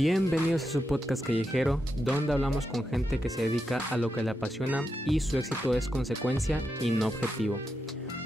Bienvenidos a su podcast callejero, donde hablamos con gente que se dedica a lo que le apasiona y su éxito es consecuencia y no objetivo.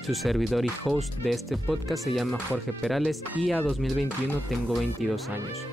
Su servidor y host de este podcast se llama Jorge Perales y a 2021 tengo 22 años.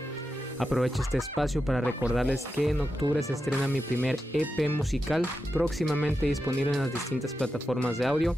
Aprovecho este espacio para recordarles que en octubre se estrena mi primer EP musical, próximamente disponible en las distintas plataformas de audio,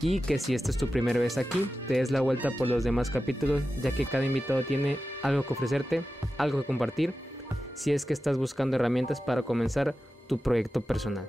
y que si esta es tu primera vez aquí, te des la vuelta por los demás capítulos, ya que cada invitado tiene algo que ofrecerte, algo que compartir, si es que estás buscando herramientas para comenzar tu proyecto personal.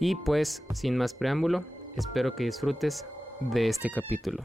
Y pues, sin más preámbulo, Espero que disfrutes de este capítulo.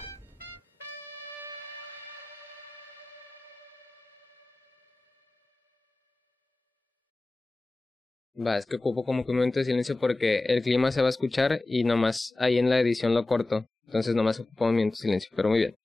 Va, es que ocupo como que un momento de silencio porque el clima se va a escuchar y nomás ahí en la edición lo corto. Entonces nomás ocupo un momento de silencio, pero muy bien.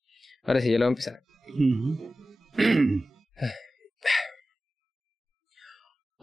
Ahora sí, ya lo voy a empezar.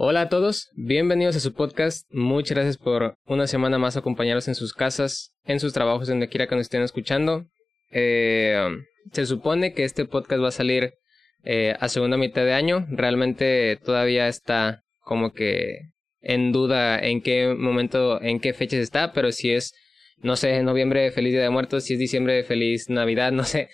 Hola a todos, bienvenidos a su podcast. Muchas gracias por una semana más acompañarnos en sus casas, en sus trabajos, donde quiera que nos estén escuchando. Eh, se supone que este podcast va a salir eh, a segunda mitad de año. Realmente todavía está como que en duda en qué momento, en qué fechas está, pero si es, no sé, noviembre, feliz Día de Muertos, si es diciembre, feliz Navidad, no sé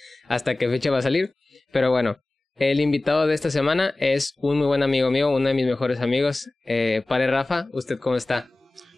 hasta qué fecha va a salir. Pero bueno, el invitado de esta semana es un muy buen amigo mío, uno de mis mejores amigos, eh, Padre Rafa. ¿Usted cómo está?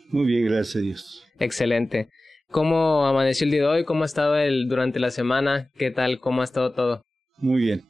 Muy bien, gracias a Dios. Excelente. ¿Cómo amaneció el día de hoy? ¿Cómo ha estado el, durante la semana? ¿Qué tal? ¿Cómo ha estado todo? Muy bien.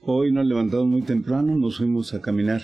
Hoy nos levantamos muy temprano, nos fuimos a caminar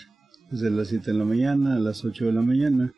desde las 7 de la mañana a las 8 de la mañana,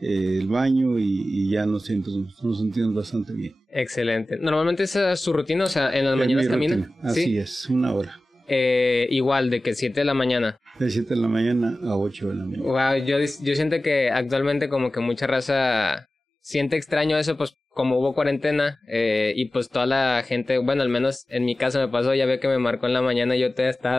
eh, el baño y, ya nos, nos sentimos bastante bien. Excelente. Normalmente esa es su rutina, o sea, en las mañanas camina. Así es, una hora. Eh, igual, de que 7 de la mañana. De 7 de la mañana a 8 de la mañana. Wow, yo, yo siento que actualmente como que mucha raza siente extraño eso, pues como hubo cuarentena eh, y pues toda la gente, bueno, al menos en mi caso me pasó, ya ve que me marcó en la mañana yo todavía estaba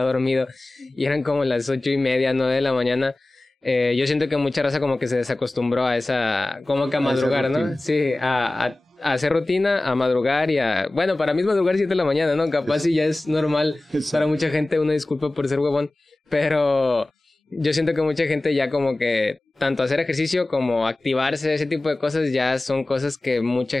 dormido y eran como las ocho y media, nueve de la mañana. Eh, yo siento que mucha raza como que se desacostumbró a esa, como que a madrugar, ¿no? Sí, a, a a hacer rutina, a madrugar y a... Bueno, para mí es madrugar 7 de la mañana, ¿no? Capaz si ya es normal para mucha gente, una disculpa por ser huevón, pero yo siento que mucha gente ya como que tanto hacer ejercicio como activarse, ese tipo de cosas ya son cosas que mucha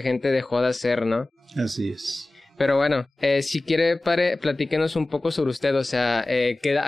gente dejó de hacer, ¿no? Así es. Pero bueno, eh, si quiere, pare, platíquenos un poco sobre usted, o sea, eh, ¿qué,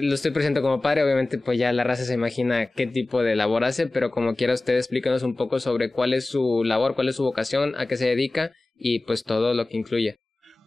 lo estoy presentando como padre, obviamente pues ya la raza se imagina qué tipo de labor hace, pero como quiera usted explícanos un poco sobre cuál es su labor, cuál es su vocación, a qué se dedica y pues todo lo que incluye.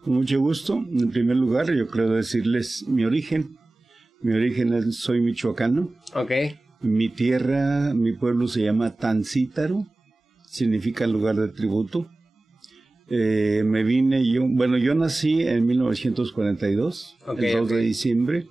Con mucho gusto. En primer lugar, yo creo decirles mi origen. Mi origen es, soy michoacano. Ok. Mi tierra, mi pueblo se llama Tancítaro, significa lugar de tributo. Eh, me vine yo, bueno, yo nací en 1942, el 2 de diciembre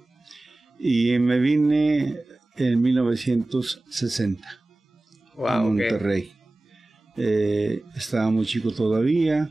y me vine en 1960 a Monterrey. Eh, estaba muy chico todavía,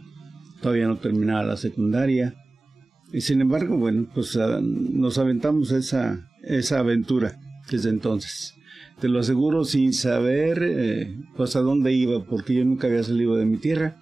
todavía no terminaba la secundaria. Y sin embargo, bueno, pues ah, nos aventamos esa, esa aventura desde entonces. Te lo aseguro sin saber eh, pues a dónde iba, porque yo nunca había salido de mi tierra.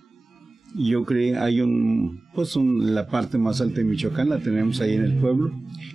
Yo creo hay un, pues un, la parte más alta de Michoacán, la tenemos ahí en el pueblo,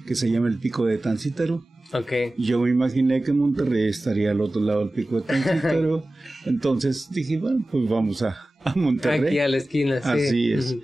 que se llama el Pico de Tancítaro. Okay. Yo me imaginé que Monterrey estaría al otro lado del Pico de Tancítaro. Entonces dije, bueno, pues vamos a, a Monterrey. Aquí a la esquina, sí. Así es.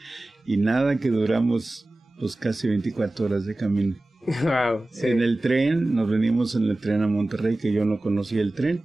Y nada, que duramos pues casi 24 horas de camino. Wow, En el tren, nos venimos en el tren a Monterrey, que yo no conocía el tren.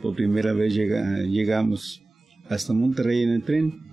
Por primera vez llega, llegamos hasta Monterrey en el tren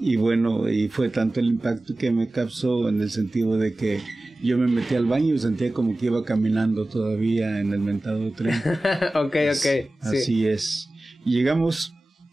y bueno, y fue tanto el impacto que me capsó en el sentido de que yo me metí al baño y sentía como que iba caminando todavía en el mentado tren. ok, ok. Así es. Llegamos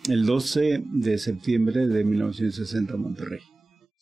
el 12 de septiembre de 1960 a Monterrey.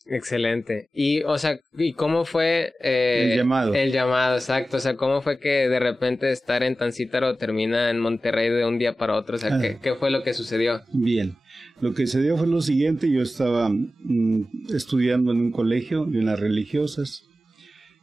Excelente. Y, o sea, ¿y cómo fue eh, el llamado? El llamado, exacto. O sea, ¿cómo fue que de repente estar en Tancítaro termina en Monterrey de un día para otro? O sea, ¿qué, ah. ¿qué, fue lo que sucedió? Bien. Lo que se dio fue lo siguiente. Yo estaba mm, estudiando en un colegio de unas religiosas.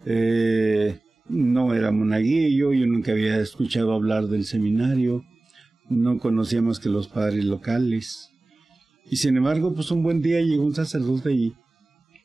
Eh, no era monaguillo, yo nunca había escuchado hablar del seminario. No conocíamos que los padres locales. Y sin embargo, pues un buen día llegó un sacerdote y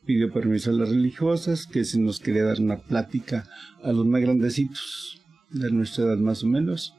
pidió permiso a las religiosas que si nos quería dar una plática a los más grandecitos. de nuestra edad más o menos.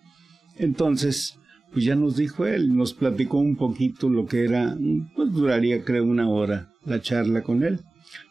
Entonces, pues ya nos dijo él, nos platicó un poquito lo que era, pues duraría creo una hora la charla con él.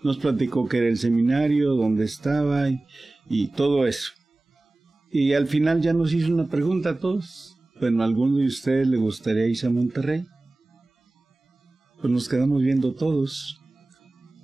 Nos platicó que era el seminario, dónde estaba y, todo eso. Y al final ya nos hizo una pregunta a todos. Bueno, ¿a alguno de ustedes le gustaría irse a Monterrey? Pues nos quedamos viendo todos.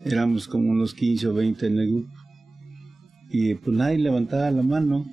Éramos como unos 15 o 20 en el grupo. Y pues nadie levantaba la mano.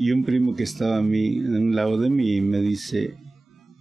Y un primo que estaba a mí, en un lado de mí me dice,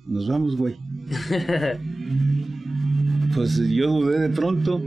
nos vamos, güey. pues yo dudé de pronto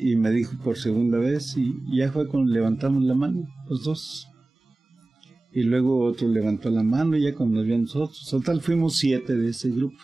y me dijo por segunda vez y ya fue cuando levantamos la mano, los dos. Y luego otro levantó la mano y ya cuando nos vio nosotros. Total fuimos siete de ese grupo.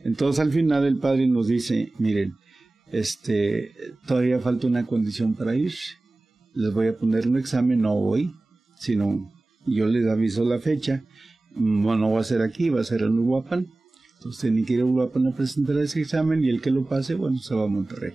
Entonces al final el padre nos dice, miren, este, todavía falta una condición para ir. Les voy a poner un examen, no hoy, sino yo les aviso la fecha. No, no va a ser aquí, va a ser en Uruapan. Entonces tienen que ir a Uruapan a presentar ese examen y el que lo pase, bueno, se va a Monterrey.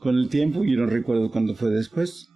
Con el tiempo, yo no recuerdo cuándo fue después,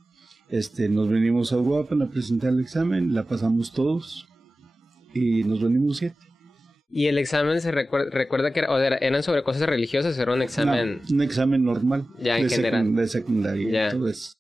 este, nos venimos a Uruapan a presentar el examen, la pasamos todos y nos venimos siete. ¿Y el examen se recuerda, que eran sobre cosas religiosas o era un examen? un examen normal. Ya en general. de secundaria. Todo eso.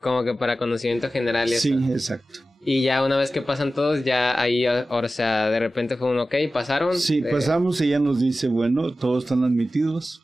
Como que para conocimiento general y Sí, exacto. Y ya una vez que pasan todos, ya ahí, o sea, de repente fue un ok, pasaron. Sí, pasamos y ella nos dice, bueno, todos están admitidos.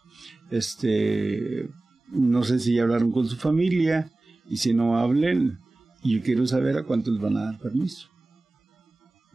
Este, no sé si ya hablaron con su familia y si no hablen, yo quiero saber a cuántos van a dar permiso.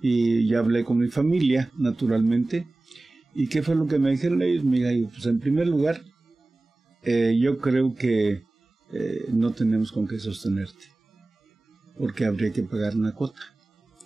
Y ya hablé con mi familia, naturalmente. ¿Y qué fue lo que me dijeron ellos? Mira, pues en primer lugar, eh, yo creo que eh, no tenemos con qué sostenerte, porque habría que pagar una cuota.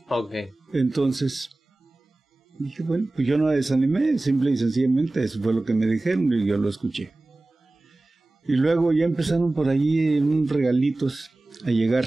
Ok. Entonces, dije, bueno, pues yo no desanimé, simple y sencillamente, eso fue lo que me dijeron y yo lo escuché. Y luego ya empezaron por allí unos regalitos a llegar.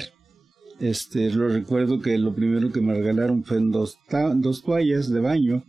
Este, lo recuerdo que lo primero que me regalaron fue dos, dos toallas de baño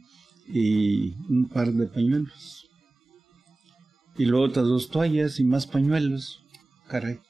y un par de pañuelos. Y luego otras dos toallas y más pañuelos. Caray.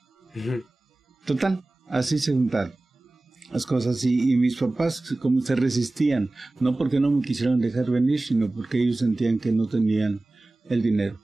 Total, así se juntaron las cosas. Y, y mis papás como se resistían, no porque no me quisieran dejar venir, sino porque ellos sentían que no tenían el dinero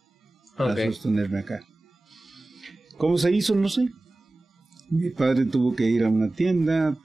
para sostenerme acá. ¿Cómo se hizo? No sé. Mi padre tuvo que ir a una tienda,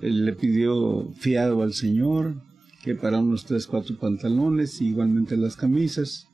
le pidió fiado al señor, que para unos tres, cuatro pantalones, igualmente las camisas.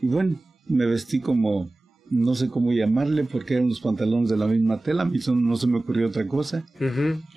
Y bueno, me vestí como, no sé cómo llamarle, porque eran los pantalones de la misma tela, a mí no se me ocurrió otra cosa,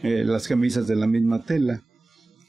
eh, las camisas de la misma tela.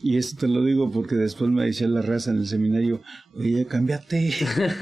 Y esto te lo digo porque después me decía la raza en el seminario, oye, cámbiate.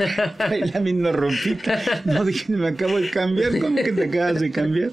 la misma ropita. No, dije, me acabo de cambiar. ¿Cómo que te acabas de cambiar?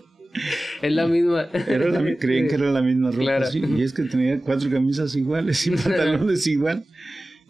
Es la misma. creían que era la misma ropa. y es que tenía cuatro camisas iguales y pantalones igual.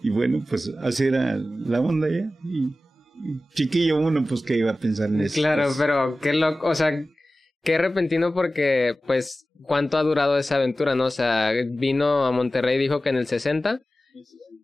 Y bueno, pues así era la onda ya. Y, chiquillo uno, pues que iba a pensar en eso. Claro, pero qué loco. O sea, qué repentino porque, pues, ¿cuánto ha durado esa aventura, no? O sea, vino a Monterrey, dijo que en el 60,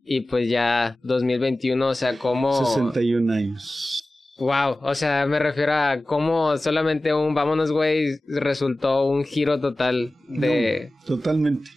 y pues ya 2021, o sea, ¿cómo...? 61 años. Wow, o sea, me refiero a cómo solamente un vámonos, güey, resultó un giro total de... totalmente.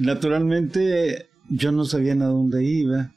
Naturalmente, yo no sabía a dónde iba,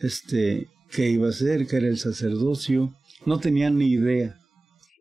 este, qué iba a hacer, qué era el sacerdocio, no tenía ni idea.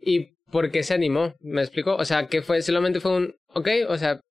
¿Y por qué se animó? ¿Me explico? O sea, ¿qué fue? Solamente fue un, ok, o sea,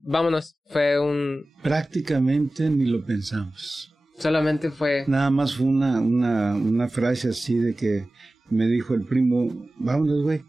vámonos. Fue un... Prácticamente ni lo pensamos. Solamente fue... Nada más fue una, una, una frase así de que me dijo el primo, vámonos, güey.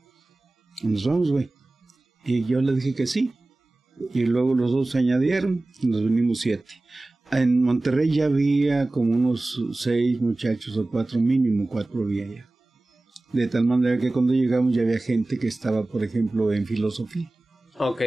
Nos vamos, güey. Y yo le dije que sí. Y luego los dos se añadieron y nos venimos siete. En Monterrey ya había como unos seis muchachos o cuatro mínimo, cuatro había ya de tal manera que cuando llegamos ya había gente que estaba, por ejemplo, en filosofía. Ok.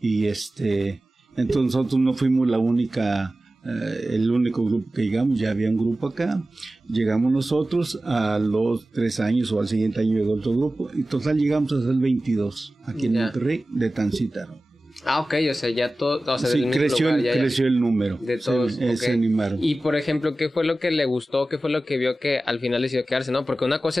Y este, entonces nosotros no fuimos la única, eh, el único grupo que llegamos, ya había un grupo acá, llegamos nosotros, a los tres años o al siguiente año llegó otro grupo, y total llegamos a ser 22 aquí en Monterrey de Tancítaro. Ah, ok, o sea, ya todo, o sea, sí, creció, el, creció el número. De todos. Se, animaron. Y por ejemplo, ¿qué fue lo que le gustó? ¿Qué fue lo que vio que al final decidió quedarse? ¿No? Porque una cosa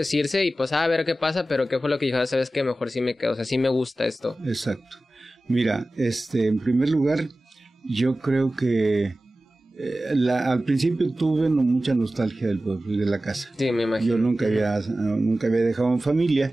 es irse y pues, ah, a ver qué pasa, pero ¿qué fue lo que dijo? Ah, Sabes que mejor sí me quedo, o sea, sí me gusta esto. Exacto. Mira, este, en primer lugar, yo creo que eh, la, al principio tuve no, mucha nostalgia del pueblo de la casa. Sí, me imagino. Yo nunca había, nunca había dejado en familia.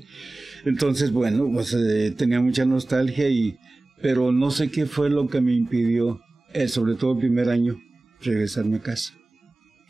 Entonces, bueno, pues eh, tenía mucha nostalgia y, pero no sé qué fue lo que me impidió, eh, sobre todo el primer año, regresarme a casa.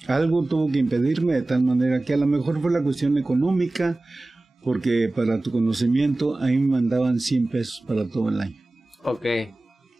Algo tuvo que impedirme de tal manera que a lo mejor fue la cuestión económica, porque para tu conocimiento ahí me mandaban 100 pesos para todo el año. Ok.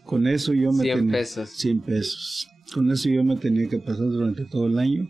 Con eso yo me 100 tenía, pesos. 100 pesos. Con eso yo me tenía que pasar durante todo el año,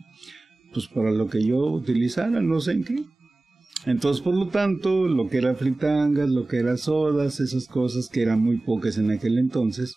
pues para lo que yo utilizara, no sé en qué. Entonces, por lo tanto, lo que era fritangas, lo que era sodas, esas cosas que eran muy pocas en aquel entonces,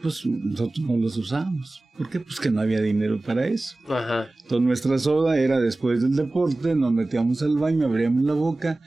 pues nosotros no las usábamos. ¿Por qué? Pues que no había dinero para eso. Ajá. Entonces nuestra soda era después del deporte, nos metíamos al baño, abríamos la boca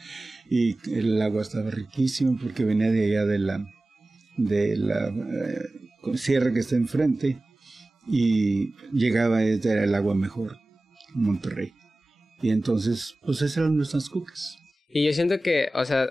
y el agua estaba riquísima porque venía de allá de la de la eh, sierra que está enfrente y llegaba este era el agua mejor en Monterrey. Y entonces, pues esas eran nuestras cucas. Y yo siento que, o sea,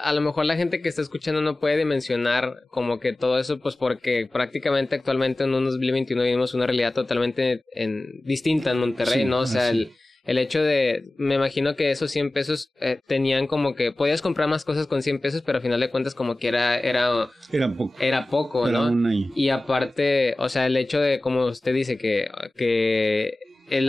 a lo mejor la gente que está escuchando no puede dimensionar como que todo eso, pues porque prácticamente actualmente en un 2021 vivimos una realidad totalmente en, distinta en Monterrey, Sí, ¿no? O sea, el, el hecho de, me imagino que esos 100 pesos eh, tenían como que, podías comprar más cosas con 100 pesos, pero al final de cuentas como que era, era, Eran poco. era poco, ¿no? Y aparte, o sea, el hecho de, como usted dice, que, que el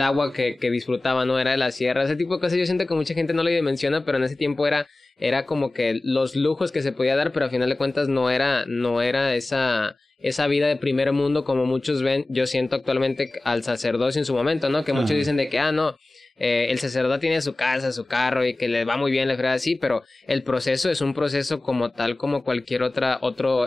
agua que, que disfrutaba no era de la sierra, ese tipo de cosas, yo siento que mucha gente no lo dimensiona, pero en ese tiempo era, era como que los lujos que se podía dar, pero a final de cuentas no era, no era esa, esa vida de primer mundo como muchos ven, yo siento actualmente al sacerdocio en su momento, ¿no? Que muchos Ajá. dicen de que, ah, no, eh, el sacerdote tiene su casa, su carro y que le va muy bien, le frega así, pero el proceso es un proceso como tal como cualquier otra, otro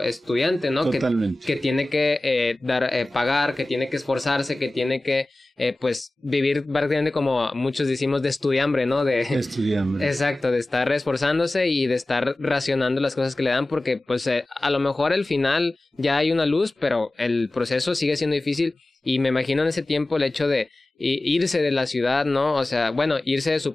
estudiante, ¿no? Que, Totalmente. que tiene que eh, dar, eh, pagar, que tiene que esforzarse, que tiene que, eh, pues, vivir prácticamente como muchos decimos de estudiambre, ¿no? De, Estudiando. Exacto, de estar esforzándose y de estar racionando las cosas que le dan porque pues eh, a lo mejor al final ya hay una luz, pero el proceso sigue siendo difícil y me imagino en ese tiempo el hecho de irse de la ciudad, ¿no? O sea, bueno, irse de su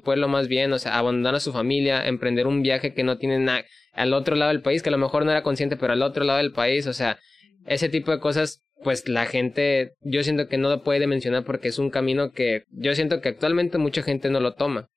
pueblo más bien, o sea, abandonar a su familia, emprender un viaje que no tiene nada al otro lado del país, que a lo mejor no era consciente, pero al otro lado del país, o sea, ese tipo de cosas, pues la gente, yo siento que no lo puede mencionar porque es un camino que yo siento que actualmente mucha gente no lo toma.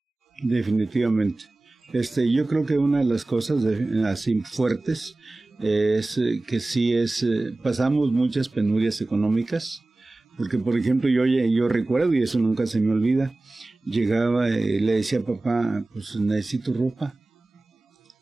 Definitivamente. Este, yo creo que una de las cosas así fuertes es eh, que sí es eh, pasamos muchas penurias económicas, porque por ejemplo yo yo recuerdo y eso nunca se me olvida, llegaba y le decía a papá, pues necesito ropa.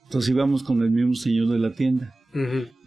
Entonces íbamos con el mismo señor de la tienda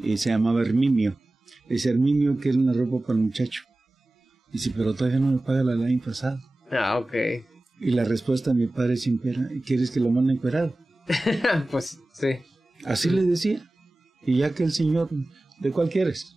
y se llamaba Herminio. Le dice Herminio quiere una ropa para el muchacho. Dice, pero todavía no me paga la año pasado. Ah, ok. Y la respuesta de mi padre siempre era, ¿quieres que lo mande encuerado? pues sí. Así le decía. Y ya que el señor, ¿de cuál quieres?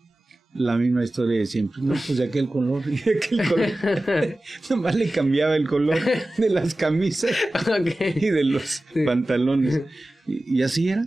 La misma historia de siempre. No, pues de aquel color de aquel color. Nomás le cambiaba el color de las camisas y de los pantalones. Y, y así era.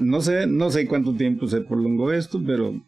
No sé, no sé cuánto tiempo se prolongó esto, pero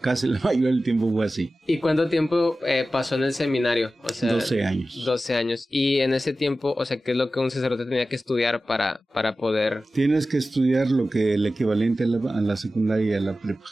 casi la mayoría del tiempo fue así. ¿Y cuánto tiempo eh, pasó en el seminario? O sea, 12 años. 12 años. Y en ese tiempo, o sea, ¿qué es lo que un sacerdote tenía que estudiar para, para poder... Tienes que estudiar lo que el equivalente a la, a la secundaria y a la prepa.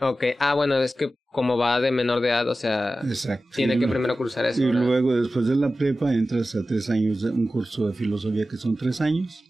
Ok. Ah, bueno, es que como va de menor de edad, o sea, Exacto. tiene que primero cruzar eso. Y ¿verdad? luego, después de la prepa, entras a tres años de un curso de filosofía que son tres años,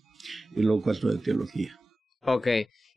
y luego cuatro de teología. Ok.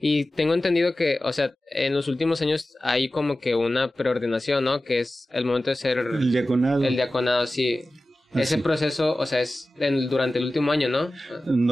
Y tengo entendido que, o sea, en los últimos años hay como que una preordenación, ¿no? Que es el momento de ser El diaconado, el diaconado, sí. Ese proceso, o sea, es en- durante el último año, ¿no?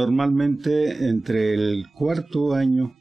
normalmente entre el cuarto año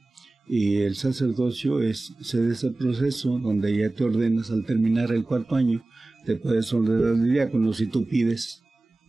y el sacerdocio es se ese proceso donde ya te ordenas al terminar el cuarto año, te puedes ordenar el diácono si tú pides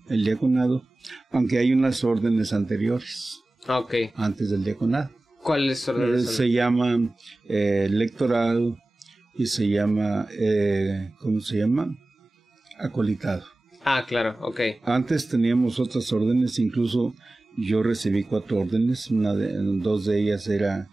el diaconado, aunque hay unas órdenes anteriores, antes del diaconado. ¿Cuáles Eh, los se llama eh, lectorado y se llama, eh, ¿cómo se llama? Acolitado. Ah, claro, ok. Antes teníamos otras órdenes, incluso yo recibí cuatro órdenes, una de, dos de ellas era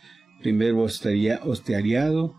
primero hosteria- hostiariado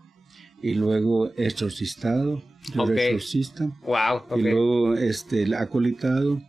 y luego exorcistado, yo era Ok. exorcista, Wow, y luego este el acolitado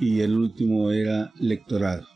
y el último era lectorado.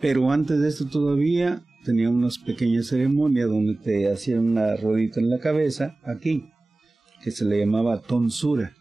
Pero antes de esto todavía tenía unas pequeñas ceremonias donde te hacían una rodita en la cabeza, aquí, que se le llamaba tonsura.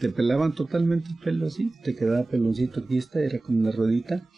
Te pelaban totalmente el pelo así, te quedaba peloncito aquí, esta era como una rodita.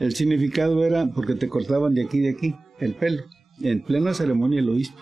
El significado era porque te cortaban de aquí y de aquí el pelo, en plena ceremonia del obispo,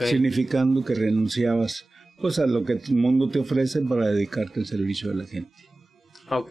significando que renunciabas pues a lo que el mundo te ofrece para dedicarte al servicio de la gente.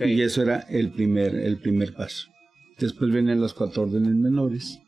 Y eso era el primer, el primer paso. Después vienen las cuatro órdenes menores.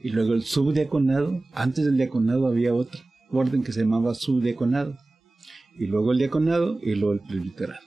Y luego el subdiaconado. Antes del diaconado había otra orden que se llamaba subdiaconado. Y luego el diaconado y luego el presbiterado.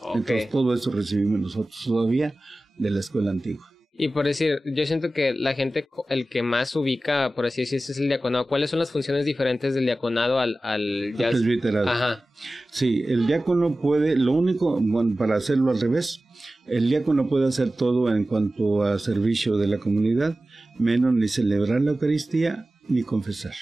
Ok. Entonces todo eso recibimos nosotros todavía de la escuela antigua. Y por decir, yo siento que la gente, el que más ubica, por así decirlo, es el diaconado. ¿Cuáles son las funciones diferentes del diaconado al, al El ya- presbiterado. Ajá. Sí, el diácono puede, lo único, bueno, para hacerlo al revés, el diácono puede hacer todo en cuanto a servicio de la comunidad, menos ni celebrar la Eucaristía ni confesar.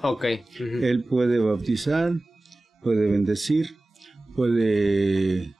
Ok. Él puede bautizar, puede bendecir, puede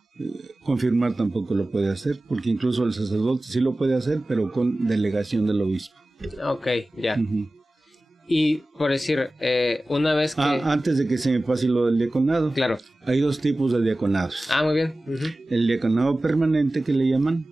confirmar tampoco lo puede hacer, porque incluso el sacerdote sí lo puede hacer, pero con delegación del obispo. Ok, ya. Y por decir, eh, una vez que... Ah, antes de que se me pase lo del diaconado, Claro. hay dos tipos de diaconados. Ah, muy bien. El diaconado permanente que le llaman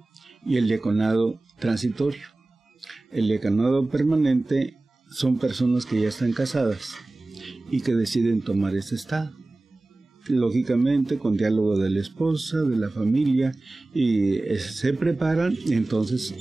y el diaconado transitorio. El diaconado permanente son personas que ya están casadas y que deciden tomar ese estado. Lógicamente con diálogo de la esposa, de la familia y eh, se preparan entonces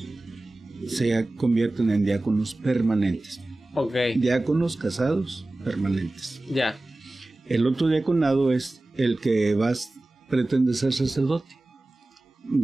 se convierten en diáconos permanentes. Ok, Diáconos casados permanentes. ya. El otro diaconado es el que vas, pretende ser sacerdote.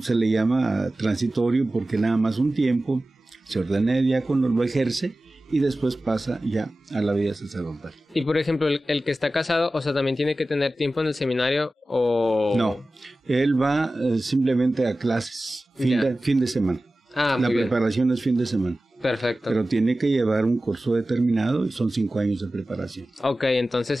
Se le llama transitorio porque nada más un tiempo se ordena de diácono, lo ejerce y después pasa ya a la vida sacerdotal. Y por ejemplo, el, el que está casado, o sea, también tiene que tener tiempo en el seminario o... No, él va eh, simplemente a clases, fin, de, fin de semana. Ah, la muy bien. preparación es fin de semana, Perfecto. pero tiene que llevar un curso determinado y son cinco años de preparación. Ok, entonces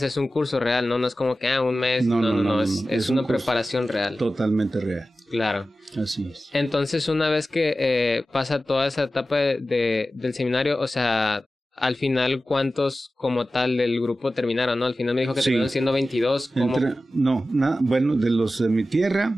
es un curso real, ¿no? No es como que, ah, un mes. No, no, no. es, no, es es un una preparación real. Totalmente real, Claro. así es. Entonces, una vez que eh, pasa toda esa etapa de, de- del seminario, o sea, al final, ¿cuántos como tal del grupo terminaron, no? Al final me dijo que Sí. terminaron siendo 22. ¿cómo? Entre- no, na- bueno, de los de mi tierra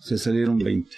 se salieron 20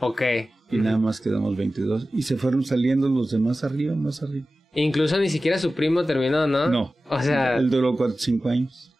Ok. y nada más quedamos 22 y se fueron saliendo los de más arriba, más arriba. Incluso ni siquiera su primo terminó, ¿no? No, O sea, él duró 4 5 años.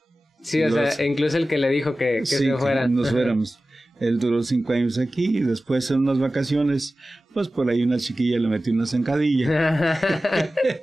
sí, o los- sea, incluso el que le dijo que, que sí, se que fuera. nos fuéramos. Él duró 5 años aquí y después en unas vacaciones, pues por ahí una chiquilla le metió una zancadilla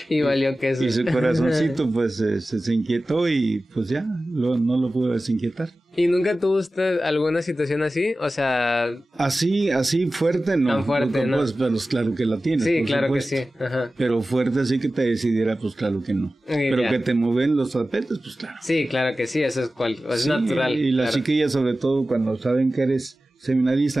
y valió que eso. y su corazoncito pues eh, se, se inquietó y pues ya lo- no lo pudo desinquietar. ¿Y nunca tuvo usted alguna situación así? O sea, Así, así fuerte no. Tan fuerte, ¿no? pues, pero claro que la tiene. sí, por claro que supuesto. sí. Ajá. Pero fuerte así que te decidiera, pues claro que no. Pero ya. que te mueven los tapetes, pues claro. Sí, claro que sí, eso es, cual, es Sí, natural. Y las claro. chiquillas, sobre todo, cuando saben que eres seminarista,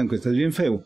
aunque estés bien feo,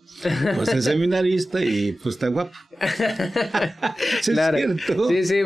pues es seminarista y pues está guapo. Sí, Claro. es cierto. Sí, sí,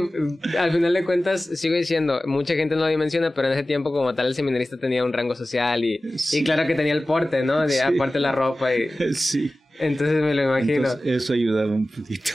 al final de cuentas, sigo diciendo, mucha gente no lo dimensiona, pero en ese tiempo como tal el seminarista tenía un rango social y, Sí. y claro que tenía el porte, ¿no? De, Sí. Aparte la ropa y Sí. entonces me lo imagino. Entonces, eso ayudaba un poquito.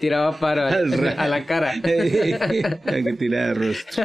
Tiraba paro a, Al ra- a la cara. Hay que tirar rostro.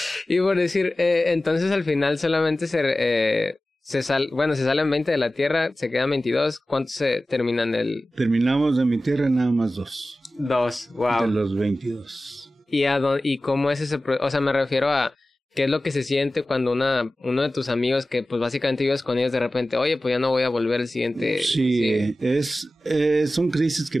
y por decir, eh, entonces al final solamente se, eh, se sal, bueno, se salen 20 de la Tierra, se quedan 22, ¿cuántos se terminan del Terminamos de mi tierra nada más dos. 2? De Wow. los 22. ¿Y, a dó- ¿Y cómo es ese O sea, me refiero a qué es lo que se siente cuando una uno de tus amigos que pues básicamente vives con ellos de repente, oye, pues ya no voy a volver el siguiente. Sí, es, eh, son crisis que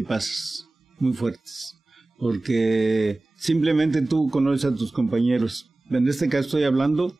pasas muy fuertes, porque simplemente tú conoces a tus compañeros. En este caso estoy hablando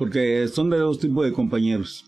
porque son de dos tipos de compañeros.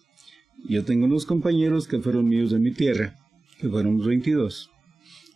Yo tengo unos compañeros que fueron míos de mi tierra, que fueron los 22,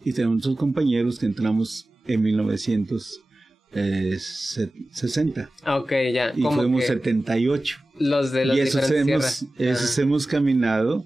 y tengo otros compañeros que entramos en 1960 Ah, Ok, ya. y fuimos que 78. los de las Y esos hemos, esos hemos caminado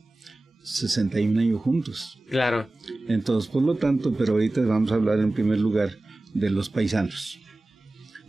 61 años juntos. Claro. Entonces, por lo tanto, pero ahorita vamos a hablar en primer lugar de los paisanos.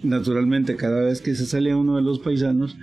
Naturalmente, cada vez que se salía uno de los paisanos,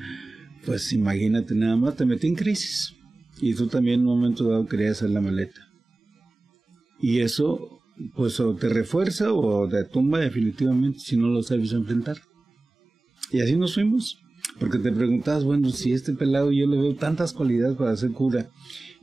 pues imagínate nada más, te metí en crisis. Y tú también en un momento dado querías hacer la maleta. Y eso pues o te refuerza o te tumba definitivamente si no lo sabes enfrentar. Y así nos fuimos. Porque te preguntabas, bueno, si este pelado yo le veo tantas cualidades para ser cura,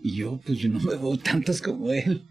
y yo, pues yo no me veo tantas como él.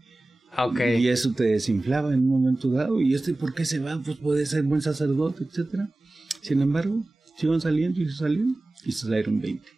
Okay. Y eso te desinflaba en un momento dado. ¿Y este por qué se va? Pues puede ser buen sacerdote, etcétera. Sin embargo, se iban saliendo y se salieron y se salieron 20.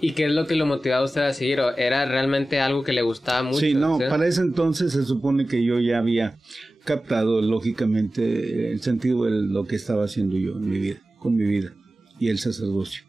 ¿Y qué es lo que lo motivaba a usted a seguir? ¿Era realmente algo que le gustaba mucho? Sí, no, para ese entonces se supone que yo ya había captado lógicamente el sentido de lo que estaba haciendo yo en mi vida, con mi vida y el sacerdocio.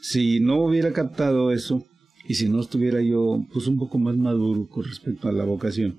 Si no hubiera captado eso y si no estuviera yo pues un poco más maduro con respecto a la vocación,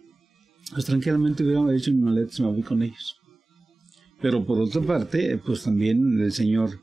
pues tranquilamente hubiera dicho mi maleta se me voy con ellos. Pero por otra parte, pues también el Señor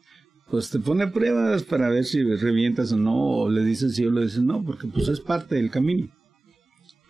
pues te pone pruebas para ver si revientas o no, o le dices sí o le dices no, porque pues es parte del camino.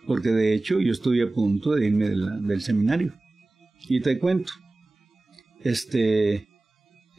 Porque de hecho yo estuve a punto de irme del seminario. Y te cuento, este,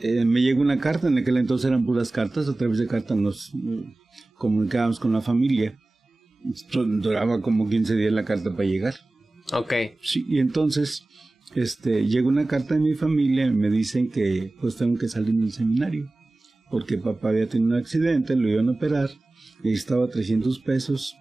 eh, me llegó una carta, en aquel entonces eran puras cartas, a través de cartas nos eh, comunicábamos con la familia. Duraba como 15 días la carta para llegar. Ok. Sí, y entonces este, llega una carta de mi familia y me dicen que pues tengo que salir del seminario porque papá había tenido un accidente, lo iban a operar, necesitaba 300 pesos,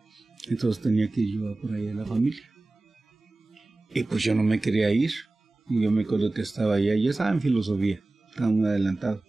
entonces tenía que yo por ahí a la familia. Y pues yo no me quería ir, y yo me acuerdo que estaba allá, ya estaba en filosofía, estaba muy adelantado.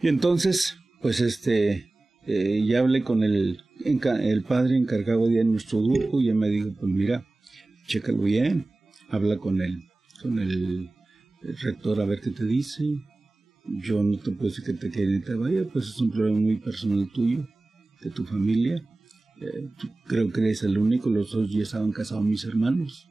Y entonces, pues este, eh, ya hablé con el, el padre encargado de nuestro grupo y él me dijo, pues mira, chécalo bien, habla con él, con el, rector a ver qué te dice. Yo no te puedo decir que te quede ni te vaya, pues es un problema muy personal tuyo, de tu familia. Eh, creo que eres el único, los dos ya estaban casados mis hermanos.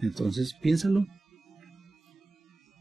Entonces, piénsalo.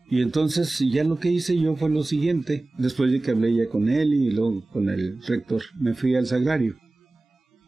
Y entonces ya lo que hice yo fue lo siguiente, después de que hablé ya con él y luego con el rector, me fui al sagrario.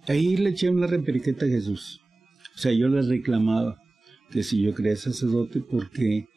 Ahí le eché una reperiqueta a Jesús. O sea, yo le reclamaba, que si yo creía sacerdote, porque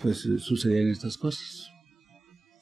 pues sucedían estas cosas.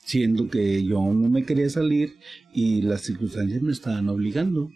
Siendo que yo no me quería salir y las circunstancias me estaban obligando.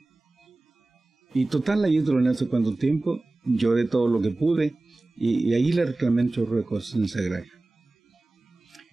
Y total, ahí entró en hace cuánto tiempo, lloré todo lo que pude y, ahí le reclamé un chorro de cosas en sagrario.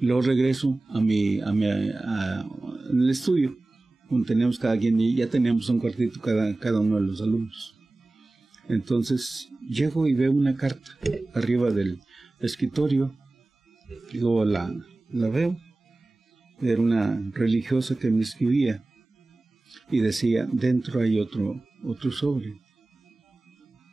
Luego regreso a mi, a mi a, el estudio, donde teníamos cada quien, y ya teníamos un cuartito cada, cada uno de los alumnos. Entonces llego y veo una carta arriba del escritorio. Digo, la, la veo. Era una religiosa que me escribía y decía, dentro hay otro, otro sobre.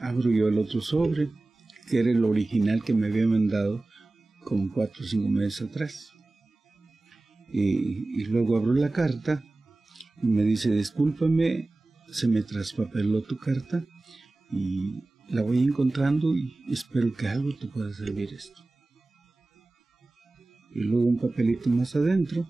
Abro yo el otro sobre, que era el original que me había mandado como cuatro o cinco meses atrás. Y, y luego abro la carta y me dice, discúlpame, se me traspapeló tu carta y la voy encontrando y espero que algo te pueda servir esto. Y luego un papelito más adentro.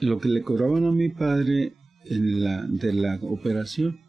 Lo que le cobraban a mi padre en la, de la operación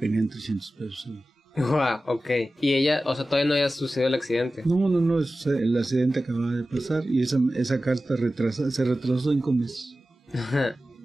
venían 300 pesos. Wow, ok. ¿Y ella, o sea, todavía no había sucedido el accidente? No, no, no, el accidente acababa de pasar y esa, esa carta retrasa, se retrasó cinco meses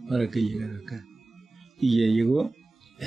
para que llegara acá. Y ya llegó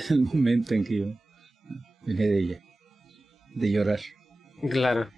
el momento en que yo venía de ella, de llorar. Claro.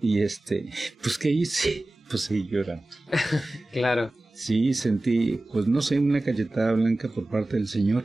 Y este, pues ¿qué hice? Pues seguí llorando. claro. Sí, sentí, pues no sé, una cachetada blanca por parte del Señor.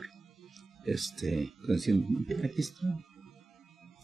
Este, diciendo, aquí está,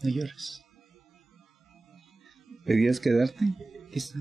no llores. ¿Pedías quedarte? Aquí está.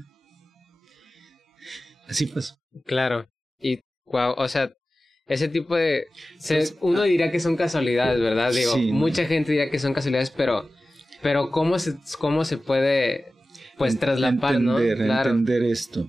Así pasó. Claro. Y, wow, o sea, ese tipo de... Pues, uno ah, diría que son casualidades, ¿verdad? Digo, mucha gente diría que son casualidades, pero... Pero ¿cómo se, cómo se puede, pues, traslapar, ¿no? Claro. Entender esto,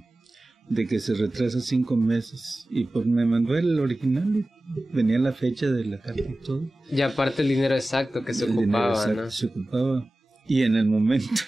de que se retrasa cinco meses. Y pues me mandó el original y venía la fecha de la carta y todo. Y aparte el dinero exacto que se ocupaba, ¿no? Se ocupaba. Y en el momento...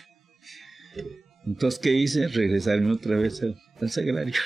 Entonces, ¿qué hice? Regresarme otra vez al, al sagrario.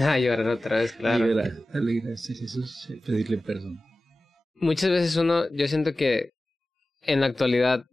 Ah, llorar otra vez, claro. Llorar, darle gracias a Jesús, pedirle perdón. Muchas veces uno, yo siento que en la actualidad,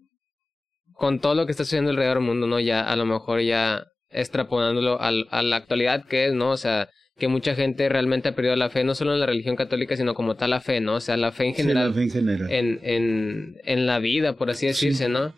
con todo lo que está sucediendo alrededor del mundo, ¿no? Ya a lo mejor ya extrapolándolo a, a la actualidad que es, ¿no? O sea, que mucha gente realmente ha perdido la fe, no solo en la religión católica, sino como tal la fe, ¿no? O sea, la fe en general. Sí, la fe en general. En, en, en la vida, por así decirse, ¿no?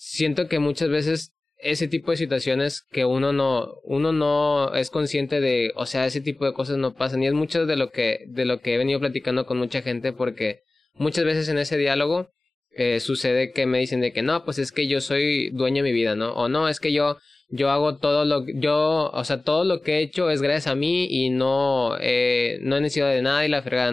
siento que muchas veces ese tipo de situaciones que uno no, uno no es consciente de, o sea, ese tipo de cosas no pasan. Y es mucho de lo que, de lo que he venido platicando con mucha gente porque muchas veces en ese diálogo eh, sucede que me dicen de que no, pues es que yo soy dueño de mi vida, ¿no? O no, es que yo, yo hago todo lo, yo, o sea, todo lo que he hecho es gracias a mí y no, eh, no he necesitado de nada y la fregada,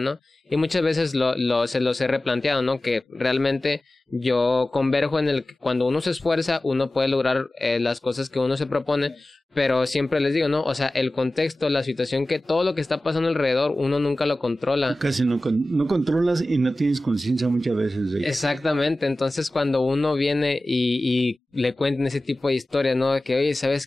¿no? Y muchas veces lo, lo, se los he replanteado, ¿no? Que realmente yo converjo en el que cuando uno se esfuerza, uno puede lograr eh, las cosas que uno se propone, pero siempre les digo, ¿no? O sea, el contexto, la situación, que todo lo que está pasando alrededor, uno nunca lo controla. Casi no, no controlas y no tienes conciencia muchas veces de Exactamente, entonces cuando uno viene y, y le cuentan ese tipo de historias, ¿no? De que, oye, ¿sabes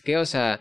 qué? O sea,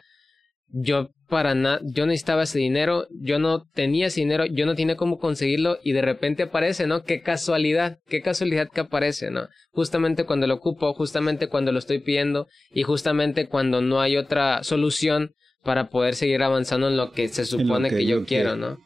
yo para nada, yo necesitaba ese dinero, yo no tenía ese dinero, yo no tenía cómo conseguirlo y de repente aparece, ¿no? Qué casualidad, qué casualidad que aparece, ¿no? Justamente cuando lo ocupo, justamente cuando lo estoy pidiendo y justamente cuando no hay otra solución para poder seguir avanzando en lo que se supone que, yo, quiero, ¿no?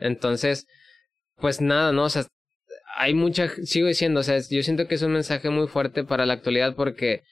Entonces, pues nada, ¿no? O sea, hay mucha, sigo diciendo, o sea, yo siento que es un mensaje muy fuerte para la actualidad porque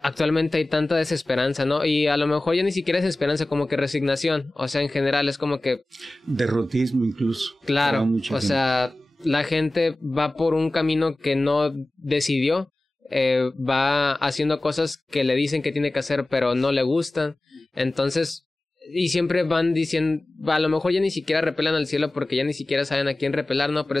actualmente hay tanta desesperanza, ¿no? Y a lo mejor ya ni siquiera es esperanza, como que resignación. O sea, en general es como que... Derrotismo incluso. Claro. O sea, la gente va por un camino que no decidió. Eh, va haciendo cosas que le dicen que tiene que hacer, pero no le gustan. Entonces, y siempre van diciendo, a lo mejor ya ni siquiera repelan al cielo porque ya ni siquiera saben a quién repelar, ¿no? Pero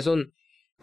es un,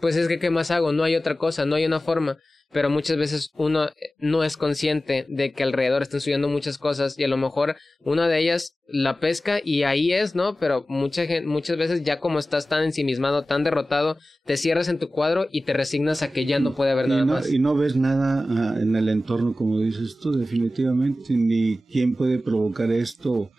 pues es que, ¿qué más hago? No hay otra cosa, no hay una forma pero muchas veces uno no es consciente de que alrededor están subiendo muchas cosas y a lo mejor una de ellas la pesca y ahí es, ¿no? Pero mucha gente, muchas veces ya como estás tan ensimismado, tan derrotado, te cierras en tu cuadro y te resignas a que ya no puede haber nada más. Y no ves nada ah, en el entorno, como dices tú, definitivamente, ni quién puede provocar esto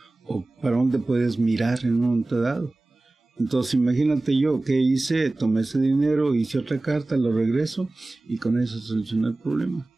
o para dónde puedes mirar en un momento dado. Entonces imagínate yo que hice, tomé ese dinero, hice otra carta, lo regreso y con eso solucioné el problema.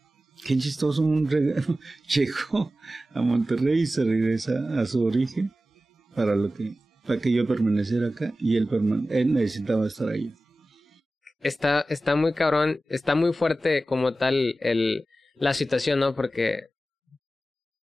Qué chistoso un regalo. Llegó a Monterrey y se regresa a su origen para lo que para que yo permaneciera acá y él, él necesitaba estar ahí. Está, está muy cabrón, está muy fuerte como tal el, la situación, ¿no? Porque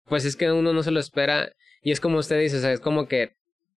pues es que uno no se lo espera y es como usted dice, o sea, es como que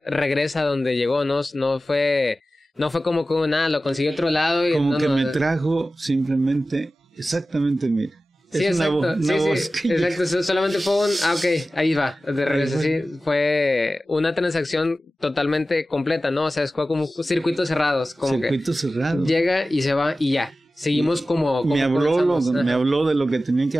regresa a donde llegó, no, no fue, no fue como que nada, lo consiguió otro lado y como que me trajo simplemente, exactamente, mira. Sí, exacto, sí, exacto, solamente fue un, ah, ok, ahí va, de regreso, sí, fue una transacción totalmente completa, ¿no? O sea, es como circuitos cerrados, como circuitos cerrados. Llega y se va y ya, seguimos como... me, habló me habló de lo que tenía que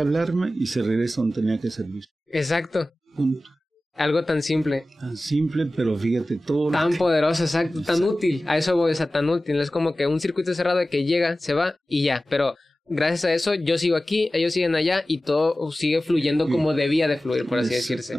hablarme y se regresa donde tenía que servir. Exacto. Punto. Algo tan simple. Tan simple, pero fíjate todo. Tan poderoso, exacto, tan útil. A eso voy, o sea, tan útil. Es como que un circuito cerrado que llega, se va y ya. Pero gracias a eso yo sigo aquí, ellos siguen allá y todo sigue fluyendo como debía de fluir, por así decirse.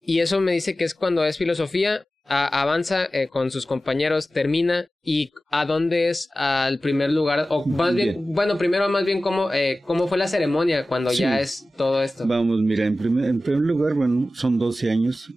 Y eso me dice que es cuando es filosofía, avanza eh, con sus compañeros, termina y a dónde es al primer lugar, o más bien, bueno, primero más bien cómo, eh, cómo fue la ceremonia cuando ya es todo esto. Vamos, mira, en primer, en primer lugar, bueno, son 12 años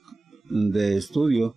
de estudio,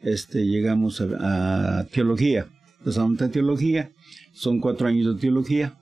este, llegamos a, teología, pasamos a teología, son cuatro años de teología,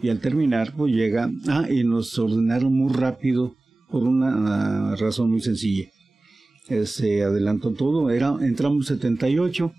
y al terminar, pues llega, ah, y nos ordenaron muy rápido por una razón muy sencilla se adelantó todo. Era, entramos 78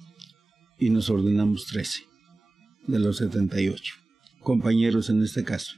y nos ordenamos 13 de los 78. Compañeros en este caso.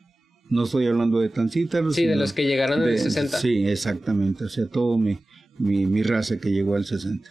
No estoy hablando de tancítaros. Sí, de los que llegaron en el 60. Sí, exactamente. O sea, todo mi, mi, mi raza que llegó al 60.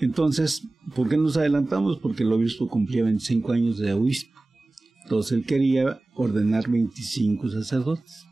Entonces, ¿por qué nos adelantamos? Porque el obispo cumplía 25 años de obispo. Entonces él quería ordenar 25 sacerdotes.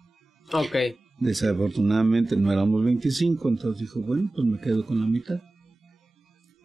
Ok. Desafortunadamente no éramos 25, entonces dijo, bueno, pues me quedo con la mitad.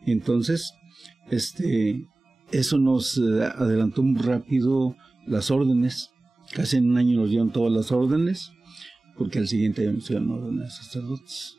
Y entonces, este, eso nos eh, adelantó muy rápido las órdenes. Casi en un año nos dieron todas las órdenes, porque al siguiente año nos dieron órdenes sacerdotes.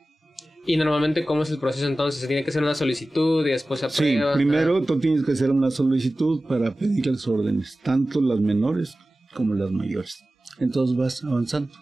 ¿Y normalmente cómo es el proceso entonces? ¿Se tiene que hacer una solicitud y después se aprueba? Sí, primero tú tienes que hacer una solicitud para pedir las órdenes, tanto las menores como las mayores. Entonces vas avanzando.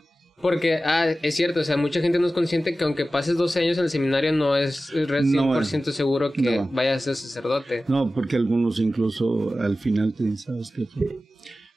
Porque, ah, es cierto, o sea, mucha gente no es consciente que aunque pases 12 años en el seminario no es 100% seguro que vayas a ser sacerdote. No, porque algunos incluso al final te dicen, ¿sabes qué?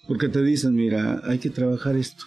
Porque te dicen, mira, hay que trabajar esto.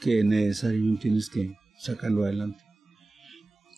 que necesario tienes que sacarlo adelante.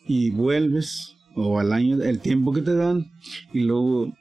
Y vuelves, o al año, el tiempo que te dan, y luego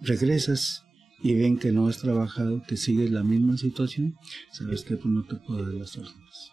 regresas y ven que no has trabajado, que sigues la misma situación, sabes que tú no te puedo dar las órdenes.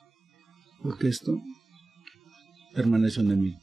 Porque esto permanece en mí.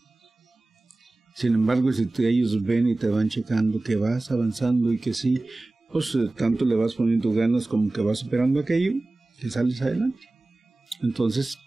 Sin embargo, si ellos ven y te van checando que vas avanzando y que sí, pues eh, tanto le vas poniendo ganas como que vas superando aquello, que sales adelante. Entonces,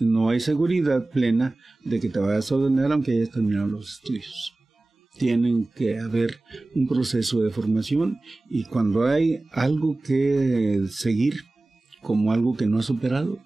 no hay seguridad plena de que te vayas a ordenar aunque hayas terminado los estudios. Tienen que haber un proceso de formación y cuando hay algo que seguir como algo que no has superado,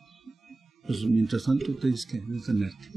pues mientras tanto tienes que detenerte.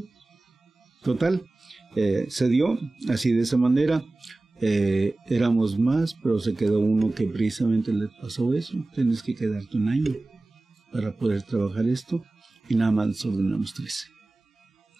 Total, eh, se dio así de esa manera. Eh, éramos más, pero se quedó uno que precisamente le pasó eso. Tienes que quedarte un año para poder trabajar esto y nada más ordenamos 13.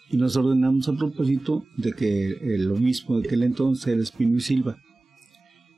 Y nos ordenamos a propósito de que el obispo de aquel entonces era Espino y Silva.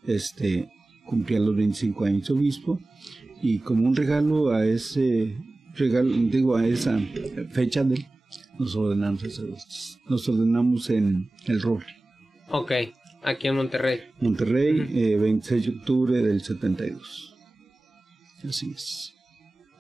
Este, cumplía los 25 años de obispo y como un regalo a ese regalo, digo a esa fecha de nos ordenamos Nos ordenamos en El Roble. Ok, aquí en Monterrey. Monterrey, 26 eh, de octubre del 72. Así es.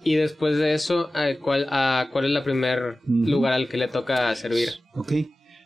Y después de eso, ¿cuál, a ¿cuál es el primer lugar al que le toca servir? Ok,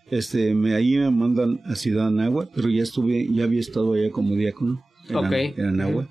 este, me, ahí me mandan a Ciudad Anagua, pero ya estuve, ya había estado allá como diácono en, Anagua.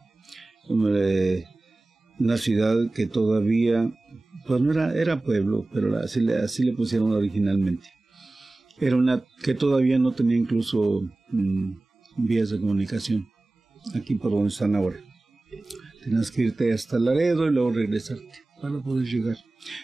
una ciudad que todavía pues no era, era pueblo, pero así le, así le pusieron originalmente. Era una que todavía no tenía incluso mm, vías de comunicación, aquí por donde están ahora. Tenías que irte hasta Laredo y luego regresarte para poder llegar.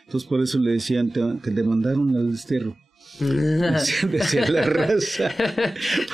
Entonces por eso le decían que te mandaron al desterro. decía la raza.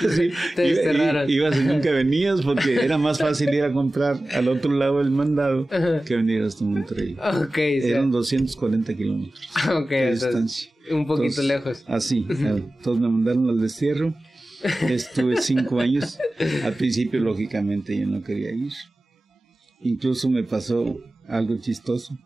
Pues sí, ibas y nunca venías porque era más fácil ir a comprar al otro lado del mandado que venir hasta Monterrey. Okay, Eran 240 kilómetros de distancia. Un poquito lejos. Así, entonces me mandaron al destierro. Estuve cinco años. Al principio, lógicamente, yo no quería ir. Incluso me pasó algo chistoso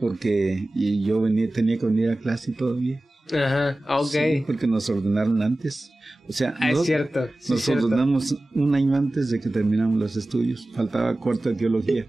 porque yo venía, tenía que venir a clase todavía. Ajá, ok. porque nos ordenaron antes. O sea, ah, es cierto, nos ordenamos un año antes de que terminamos los estudios. Faltaba cuarto de teología.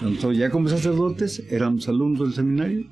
Entonces, ya como sacerdotes, éramos alumnos del seminario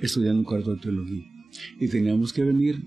estudiando cuarto de teología. Y teníamos que venir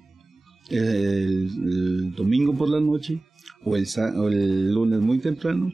el, domingo por la noche o el, o el lunes muy temprano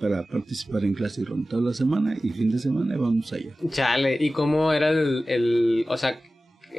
para participar en clase durante toda la semana y fin de semana vamos allá. Chale, ¿y cómo era el, el, o sea,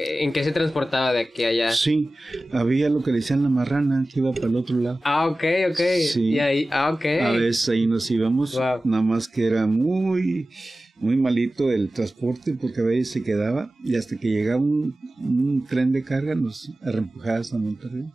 ¿En qué se transportaba de aquí a allá? Sí, había lo que decían la marrana que iba para el otro lado. Ah, ok, ok. Sí. Y ahí, ah, ok. A veces ahí nos íbamos, nada más que era muy, muy malito el transporte porque a veces se quedaba y hasta que llegaba un, tren de carga nos arrempujaba a Monterrey.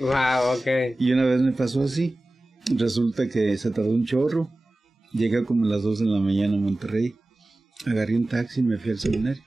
Wow, ok. Y una vez me pasó así. Resulta que se tardó un chorro. Llegué como a las 2 de la mañana a Monterrey. Agarré un taxi y me fui al seminario.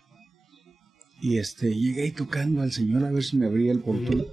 Y este, llegué tocando al señor a ver si me abría el portón.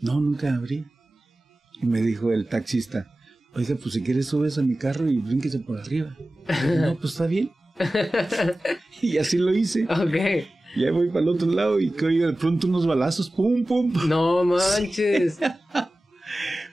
No, nunca abrí. Y me dijo el taxista, oiga, pues si quieres subes a mi carro y brínquese por arriba. no, pues está bien. y así lo hice. Ok. Ya voy para el otro lado y que de pronto unos balazos, pum, pum. No manches.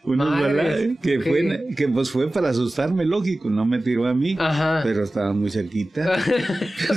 unos balazos que fue que pues fue para asustarme, lógico, no me tiró a mí, Ajá. pero estaba muy cerquita.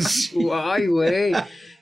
Ay, güey.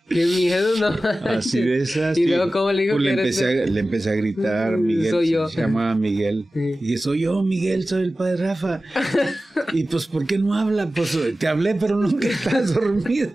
Qué miedo, no. Así de esas. Y luego, ¿cómo le digo pues que le, empecé a, le empecé a gritar, mm, Miguel. Soy yo. Se llamaba Miguel. Y dije, soy yo, Miguel, soy el padre Rafa. y pues, ¿por qué no habla? Pues te hablé, pero nunca estás dormido.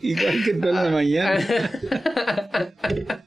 Igual que toda la mañana.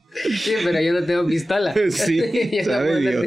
Sí, pero yo no tengo pistola. Sí, sabe Dios.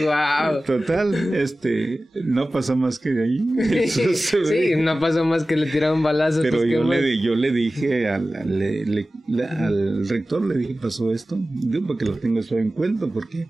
wow. Total, este, no pasó más que de ahí. sí, no pasó más que le tiraron balazos. Pero pues, yo, le, yo le dije al, al, rector, le dije, pasó esto. Digo, porque lo tengo eso en cuenta, porque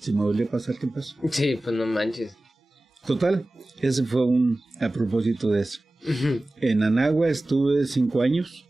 si me volvió a pasar, ¿qué pasó? Sí, pues no manches. Total, ese fue un, a propósito de eso. En Anagua estuve cinco años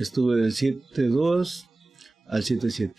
Estuve del 7-2 al 7-7.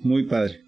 Muy padre.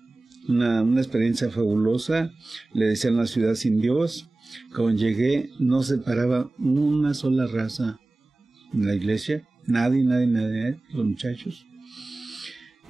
Una, una, experiencia fabulosa. Le decían la ciudad sin Dios. Cuando llegué no se paraba una sola raza en la iglesia, nadie, nadie, nadie, los muchachos.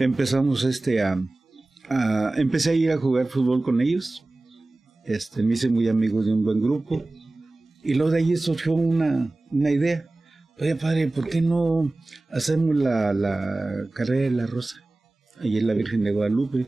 Empezamos este a, a, empecé a ir a jugar fútbol con ellos. Este, me hice muy amigo de un buen grupo. Y luego de ahí surgió una, una idea. Oye, padre, ¿por qué no hacemos la, la carrera de la rosa? Ahí en la Virgen de Guadalupe.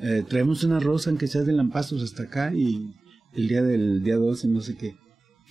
Eh, traemos una rosa, aunque sea de lampazos hasta acá, y el día del día 12, no sé qué.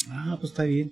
Ah, pues está bien.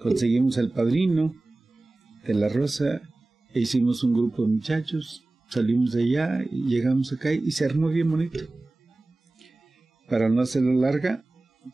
Conseguimos al padrino de la rosa e hicimos un grupo de muchachos. Salimos de allá y llegamos acá y se armó bien bonito. Para no hacerlo larga,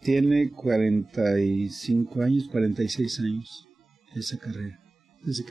tiene 45 años, 46 años esa carrera.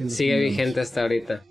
Sigue vigente hasta ahorita.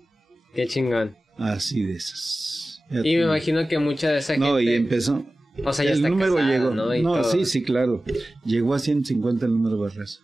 Qué chingón. Así de esas. y me imagino que mucha de esa gente... No, y empezó... O sea, ya el está número casada, llegó. ¿no? Y no, todo. sí, sí, claro. Llegó a 150 el número de raza.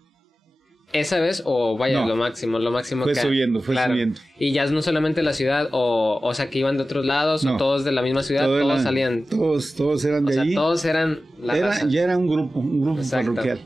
¿Esa vez o vaya No. lo máximo? Lo máximo Fue que... subiendo, fue Claro. subiendo. Y ya no solamente la ciudad, o, o sea, que iban de otros lados, o todos de la misma ciudad, Todo todos salían. Todos, todos eran O de sea, allí. todos eran la Era, raza. ya era un grupo, un grupo Exacto. parroquial.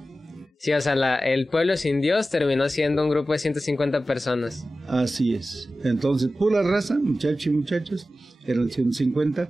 Sí, o sea, la- el pueblo sin Dios terminó siendo un grupo de 150 personas. Así es. Entonces, pura raza, muchachos y muchachas, eran 150.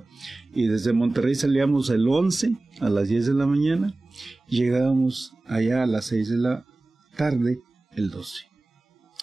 Y desde Monterrey salíamos el 11 a las 10 de la mañana. Llegábamos allá a las 6 de la tarde el 12.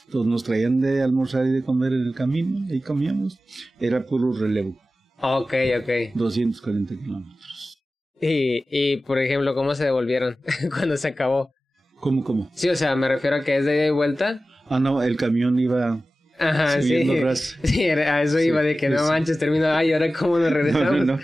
Entonces nos traían de almorzar y de comer en el camino, ahí comíamos. Era puro relevo, Ok, ok. 240 kilómetros. Y, y, por ejemplo, ¿cómo se devolvieron cuando se acabó? ¿Cómo, cómo? Sí, o sea, me refiero a que es de ida y vuelta. Ah, no, el camión iba Ajá, sí. Raza. Sí, a eso Sí, iba de que no sí. manches, termino. Ay, ahora cómo nos No, regresamos. no, no.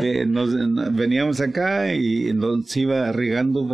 Eh, nos- no, veníamos acá y nos iba regando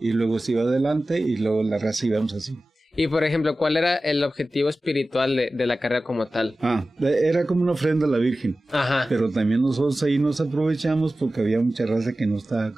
y luego se iba adelante y luego la raza íbamos así. Y por ejemplo, ¿cuál era el objetivo espiritual de, de la carrera como tal? Ah, era como una ofrenda a la Virgen, Ajá. pero también nosotros ahí nos aprovechamos porque había mucha raza que no estaba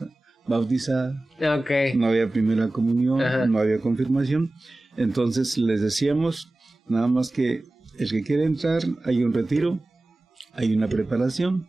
bautizada, Ok. no había primera comunión, Ajá. no había confirmación, entonces les decíamos nada más que el que quiera entrar hay un retiro, hay una preparación,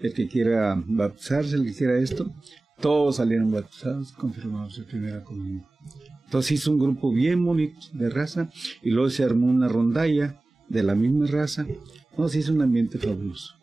el que quiera bautizarse, el que quiera esto, todos salieron bautizados, confirmados en primera comunión. Entonces hizo un grupo bien bonito de raza y luego se armó una rondalla de la misma raza. No, se hizo un ambiente fabuloso.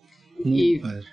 Muy Y- padre.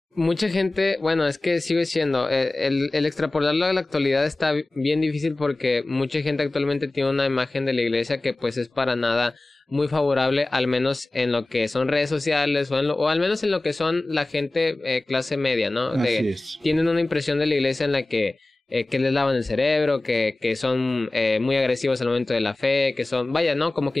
Mucha gente, bueno, es que sigue siendo, eh, el, el extrapolarlo a la actualidad está bien difícil porque mucha gente actualmente tiene una imagen de la iglesia que pues es para nada muy favorable, al menos en lo que son redes sociales o, en lo- o al menos en lo que son la gente eh, clase media, ¿no? De- Así es. tienen una impresión de la iglesia en la que, eh, que les lavan el cerebro, que, que son eh, muy agresivos al momento de la fe, que son, vaya, ¿no? Como que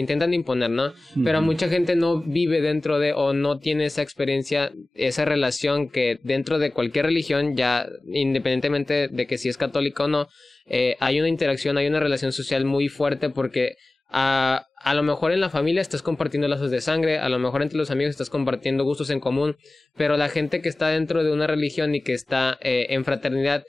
intentan imponer, ¿no? Pero mucha gente no vive dentro de o no tiene esa experiencia, esa relación que dentro de cualquier religión, ya independientemente de que si es católica o no, eh, hay una interacción, hay una relación social muy fuerte porque a, a lo mejor en la familia estás compartiendo lazos de sangre, a lo mejor entre los amigos estás compartiendo gustos en común, pero la gente que está dentro de una religión y que está eh, en fraternidad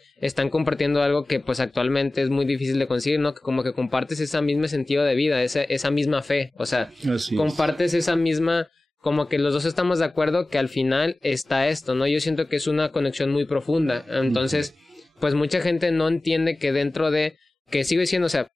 están compartiendo algo que pues actualmente es muy difícil de conseguir, ¿no? Que como que compartes ese mismo sentido de vida, esa, esa misma fe, o sea, Así es. compartes esa misma como que los dos estamos de acuerdo que al final está esto, ¿no? Yo siento que es una conexión muy profunda. Entonces, pues mucha gente no entiende que dentro de que sigue siendo, o sea,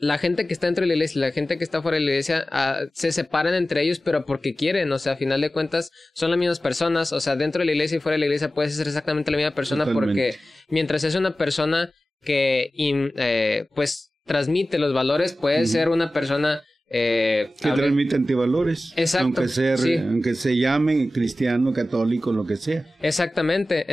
la gente que está dentro de la iglesia y la gente que está fuera de la iglesia ah, se separan entre ellos, pero porque quieren, o sea, a final de cuentas son las mismas personas, o sea, dentro de la iglesia y fuera de la iglesia puedes ser exactamente la misma persona Totalmente. porque mientras es una persona que in- eh, pues transmite los valores, puede ser una persona eh, que hable- transmite antivalores, Exacto, aunque sea, sí. aunque se llame cristiano, católico, lo que sea. Exactamente.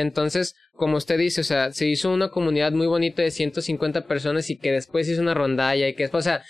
Entonces, como usted dice, o sea, se hizo una comunidad muy bonita de 150 personas y que después hizo una rondalla y que después, o sea,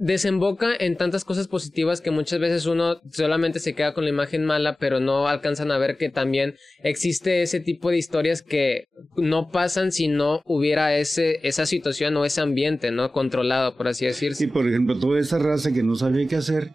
desemboca en tantas cosas positivas que muchas veces uno solamente se queda con la imagen mala, pero no alcanzan a ver que también existe ese tipo de historias que no pasan si no hubiera ese, esa situación o ese ambiente, ¿no? Controlado, por así decirse. Y por ejemplo, toda esa raza que no sabía qué hacer,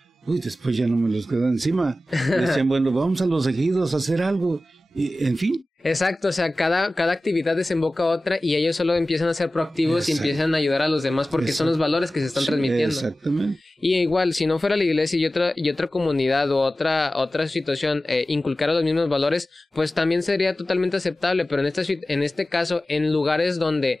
uy, después ya no me los quedaba encima. Decían, bueno, vamos a los ejidos a hacer algo. Y, en fin, Exacto, o sea, cada, cada actividad desemboca a otra y ellos solo empiezan a ser proactivos y empiezan a ayudar a los demás porque son los valores que se están transmitiendo. Exactamente. Y igual, si no fuera la iglesia y otra, y otra comunidad o otra, otra situación eh, inculcara los mismos valores, pues también sería totalmente aceptable, pero en, esta, en este caso, en lugares donde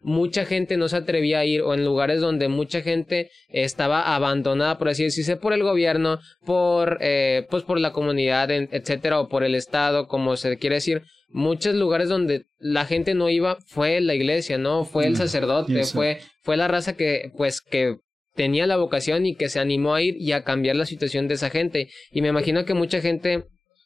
mucha gente no se atrevía a ir o en lugares donde mucha gente estaba abandonada, por así decirse, por el gobierno, por, eh, pues por la comunidad, etcétera, o por el Estado, como se quiere decir, muchos lugares donde la gente no iba fue la iglesia, ¿no? Fue el mm, sacerdote, fue, fue la raza que, pues, que tenía la vocación y que se animó a ir y a cambiar la situación de esa gente. Y me imagino que mucha gente,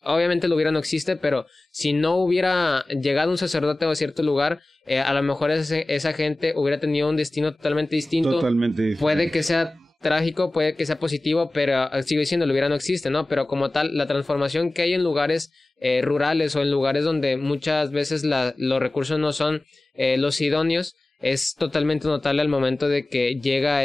obviamente lo hubiera no existe, pero si no hubiera llegado un sacerdote a cierto lugar, eh, a lo mejor esa gente hubiera tenido un destino totalmente distinto. Totalmente Puede que sea trágico, puede que sea positivo, pero eh, sigue siendo, lo hubiera no existe, ¿no? Pero como tal, la transformación que hay en lugares eh, rurales o en lugares donde muchas veces la, los recursos no son eh, los idóneos, es totalmente notable al momento de que llega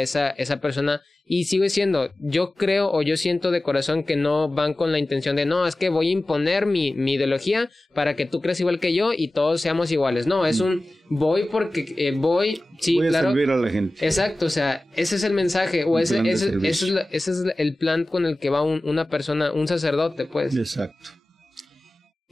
esa, esa persona y sigue siendo, yo creo o yo siento de corazón que no van con la intención de, no, es que voy a imponer mi, mi ideología para que tú creas igual que yo y todos seamos iguales. No, es un voy porque eh, voy, sí, voy a servir a la gente. Exacto, o sea, ese es el mensaje o ese, ese, es ese es el plan con el que va una persona, un sacerdote, pues. Exacto.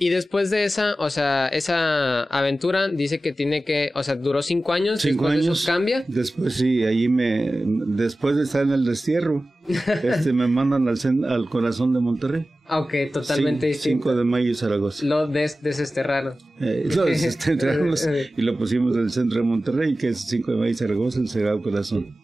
Y después de esa, o sea, esa aventura dice que tiene que, o sea, duró cinco años. Cinco años. cambia. Después sí, ahí me, después de estar en el destierro, este me mandan al, al corazón de Monterrey. Ok, totalmente distinto. 5 de mayo y Zaragoza. Lo des desesterraron. Eh, lo desesterraron y lo pusimos en el centro de Monterrey, que es 5 de mayo y Zaragoza, el Sagrado Corazón.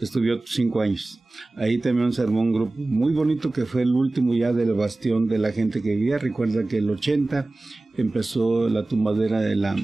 Estudió cinco años. Ahí también se armó un grupo muy bonito que fue el último ya del bastión de la gente que vivía. Recuerda que el 80 empezó la tumbadera de la,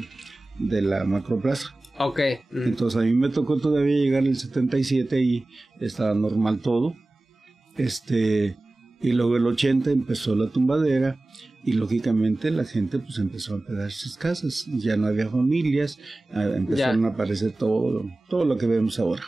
de la macroplaza. Ok. Entonces a mí me tocó todavía llegar el 77 y estaba normal todo. Este, y luego el 80 empezó la tumbadera y lógicamente la gente pues empezó a quedar sus casas. Ya no había familias, empezaron a aparecer todo, todo lo que vemos ahora.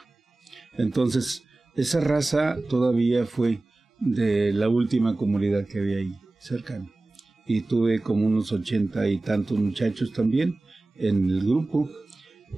Entonces, esa raza todavía fue de la última comunidad que había ahí cercana. Y tuve como unos ochenta y tantos muchachos también en el grupo,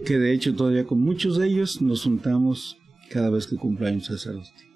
que de hecho todavía con muchos de ellos nos juntamos cada vez que cumpleaños sacerdote.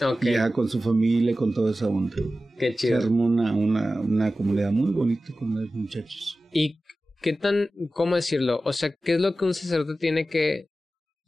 Okay. Ya con su familia, con toda esa onda. Qué chido. Se armó una, una, una comunidad muy bonita con los muchachos. ¿Y qué tan, cómo decirlo? O sea, ¿qué es lo que un sacerdote tiene que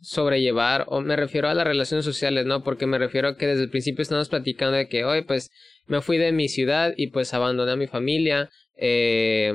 sobrellevar, o me refiero a las relaciones sociales, ¿no? Porque me refiero a que desde el principio estamos platicando de que, hoy pues me fui de mi ciudad y pues abandoné a mi familia, eh,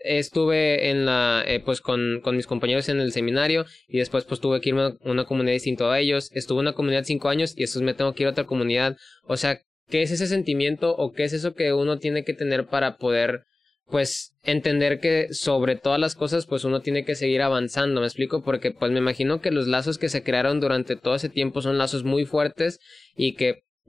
estuve en la, eh, pues con, con mis compañeros en el seminario y después pues tuve que irme a una comunidad distinta a ellos, estuve en una comunidad cinco años y después me tengo que ir a otra comunidad, o sea, ¿qué es ese sentimiento o qué es eso que uno tiene que tener para poder pues entender que sobre todas las cosas pues uno tiene que seguir avanzando, me explico, porque pues me imagino que los lazos que se crearon durante todo ese tiempo son lazos muy fuertes y que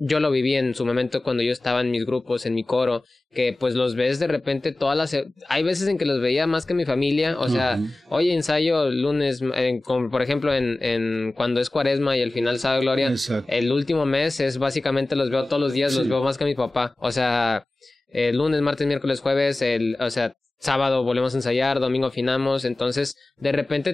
yo lo viví en su momento cuando yo estaba en mis grupos, en mi coro, que pues los ves de repente todas las... Hay veces en que los veía más que mi familia, o sea, oye, ensayo lunes, como por ejemplo en, en cuando es cuaresma y el final sabe gloria, el último mes es básicamente los veo todos los días, los veo más que mi papá, o sea, el lunes, martes, miércoles, jueves, el, o sea, sábado volvemos a ensayar, domingo afinamos, entonces de repente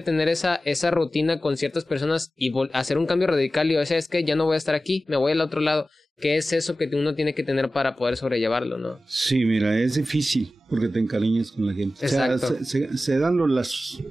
tener esa, esa rutina con ciertas personas y hacer un cambio radical y o sea, es que ya no voy a estar aquí, me voy al otro lado. ¿Qué es eso que uno tiene que tener para poder sobrellevarlo, no? Sí, mira, es difícil porque te encariñas con la gente. Exacto. se, dan los lazos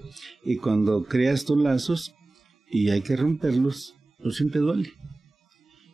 y cuando creas tus lazos y hay que romperlos, lo siempre duele.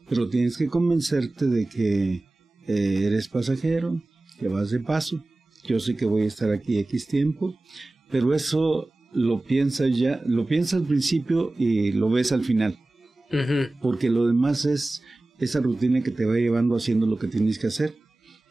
Pero tienes que convencerte de que eh, eres pasajero, que vas de paso, yo sé que voy a estar aquí X tiempo, pero eso lo piensas ya, lo piensas al principio y lo ves al final. Porque lo demás es esa rutina que te va llevando haciendo lo que tienes que hacer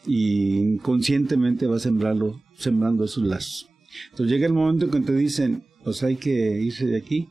y inconscientemente vas sembrando, sembrando esos lazos. Entonces llega el momento en que te dicen, pues hay que irse de aquí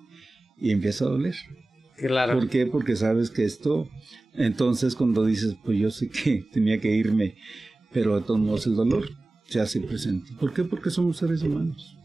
y empieza a doler. Claro. ¿Por qué? Porque sabes que esto, entonces cuando dices, pues yo sé que tenía que irme, pero de todos modos el dolor se hace presente. ¿Por qué? Porque somos seres humanos.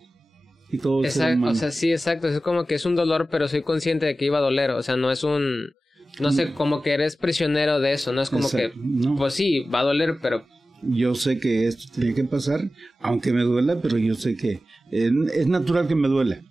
Y todos exacto, O sea, sí, exacto. Es como que es un dolor, pero soy consciente de que iba a doler. O sea, no es un... No sé, como que eres prisionero de eso. No es como que... Pues sí, va a doler, pero yo sé que esto tenía que pasar, aunque me duela, pero yo sé que es natural que me duela.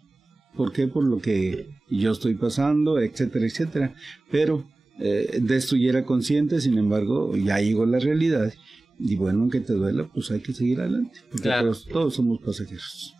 ¿Por qué? Por lo que yo estoy pasando, etcétera, etcétera. Pero eh, de esto ya era consciente, sin embargo, ya llegó la realidad. Y bueno, aunque te duela, pues hay que seguir adelante. Porque todos somos pasajeros.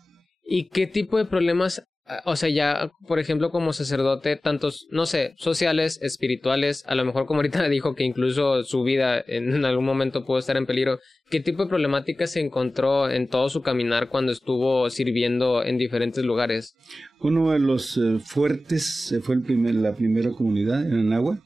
¿Y qué tipo de problemas o sea, ya, por ejemplo, como sacerdote, tantos, no sé, sociales, espirituales, a lo mejor como ahorita dijo que incluso su vida en algún momento pudo estar en peligro, ¿qué tipo de problemáticas se encontró en todo su caminar cuando estuvo sirviendo en diferentes lugares? Uno de los eh, fuertes fue el primer, la primera comunidad en Anagua.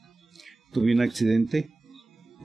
Tuve un accidente,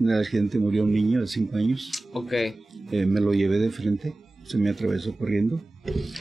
en el accidente murió un niño de cinco años. Ok. Eh, me lo llevé de frente, se me atravesó corriendo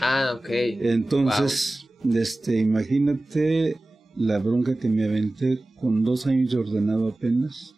Ah, ok. Entonces, este, imagínate la bronca que me aventé con dos años de ordenado apenas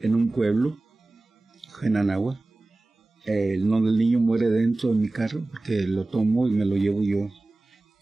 en un pueblo, en Anagua. El nombre del niño muere dentro de mi carro porque lo tomo y me lo llevo yo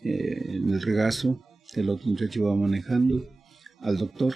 eh, en el regazo. El otro muchacho va manejando al doctor,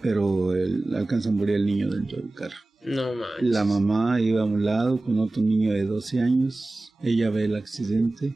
pero él, alcanza a morir el niño dentro del carro. No manches. La mamá iba a un lado con otro niño de 12 años. Ella ve el accidente.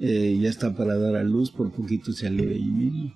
Eh, ya está para dar a luz. Por poquito se alivia ahí mismo.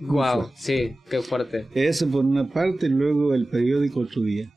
Wow, sí, qué fuerte. Eso por una parte. Luego el periódico otro día.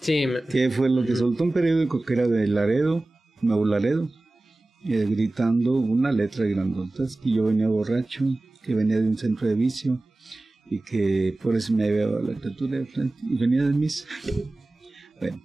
Sí. Que fue lo que soltó un periódico que era de Laredo, Nuevo Laredo. Eh, gritando una letra grandota que yo venía borracho, que venía de un centro de vicio y que por eso me había dado la criatura de y venía de misa. Bueno,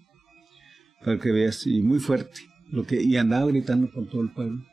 para que veas, y muy fuerte, lo que, y andaba gritando por todo el pueblo,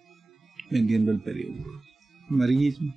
vendiendo el periódico. Amarillismo.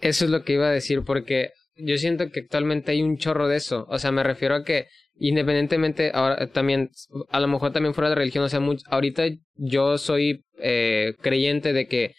Eso es lo que iba a decir, porque yo siento que actualmente hay un chorro de eso. O sea, me refiero a que independientemente, ahora también, a lo mejor también fuera de religión, o sea, ahorita yo soy eh, creyente de que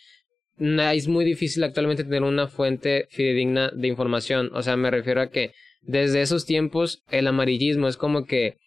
es muy difícil actualmente tener una fuente fidedigna de información. O sea, me refiero a que desde esos tiempos el amarillismo es como que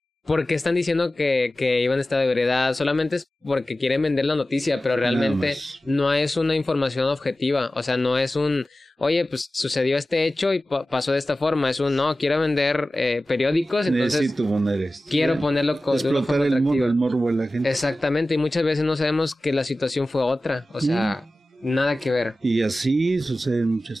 porque están diciendo que, que iban a estar de veredad, solamente es porque quieren vender la noticia, pero realmente no es una información objetiva, o sea, no es un, oye, pues sucedió este hecho y pasó de esta forma, es un, no, quiero vender eh, periódicos, entonces Necesito poner esto. quiero ponerlo con Explotar el, el morbo de la gente. Exactamente, y muchas veces no sabemos que la situación fue otra, o sea... Nada que ver. Y así suceden muchas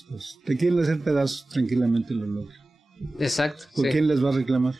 cosas. Te quieren hacer pedazos, tranquilamente lo logran. Exacto. ¿Por quién les va a reclamar?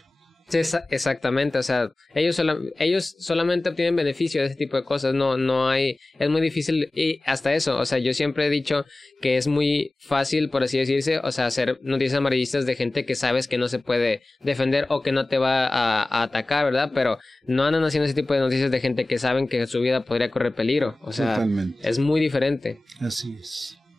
Exactamente, o sea, ellos, ellos solamente obtienen beneficio de ese tipo de cosas, no, no hay, es muy difícil y hasta eso, o sea, yo siempre he dicho que es muy fácil, por así decirse, o sea, hacer noticias amarillistas de gente que sabes que no se puede defender o que no te va a, atacar, ¿verdad? Pero no andan haciendo ese tipo de noticias de gente que saben que su vida podría correr peligro, o sea, es muy diferente. Así es.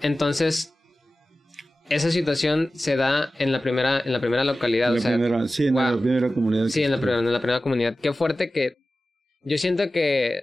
Entonces, esa situación se da en la primera, en la primera localidad. sí, en la primera comunidad. Sí, en la, primera comunidad. Qué fuerte que yo siento que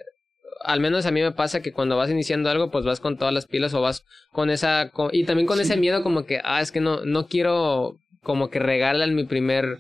al menos a mí me pasa que cuando vas iniciando algo, pues vas con todas las pilas o vas con esa y también con ese miedo como que ah es que no no quiero como que regalan mi primer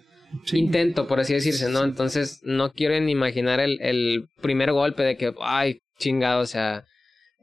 intento por así decirse, ¿no? Entonces no quiero ni imaginar el el primer golpe de que ay chingado, o sea,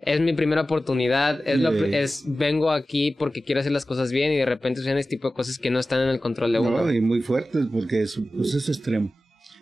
es mi primera oportunidad, es, lo, es vengo aquí porque quiero hacer las cosas bien y de repente suceden este tipo de cosas que no están en el control de uno. No, y muy fuertes porque eso, pues es extremo.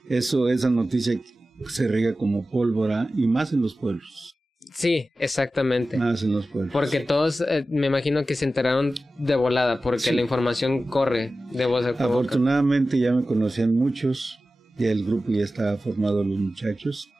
Eso, esa noticia se riega como pólvora y más en los pueblos. Sí, exactamente. Más en los pueblos. Porque todos, eh, me imagino que se enteraron de volada, porque la información corre de voz a Afortunadamente ya me conocían muchos, ya el grupo ya estaba formado los muchachos,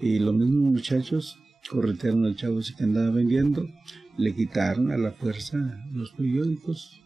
y los mismos muchachos corretearon al chavo ese que andaba vendiendo, le quitaron a la fuerza los periódicos,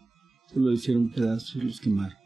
lo hicieron pedazos y los quemaron.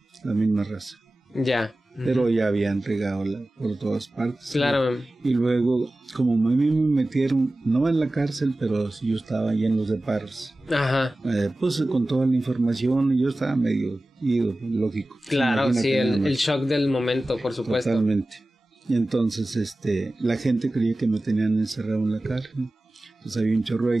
La misma raza. Ya. Pero ya habían regado por todas partes. Claro. Y luego, como a mí me metieron, no en la cárcel, pero yo estaba ahí en los deparos. Ajá. Eh, pues con toda la información, yo estaba medio ido, lógico. Claro, sí, el, el, shock del momento, por supuesto. Totalmente. Y entonces este, la gente creía que me tenían encerrado en la cárcel. Entonces había un chorro de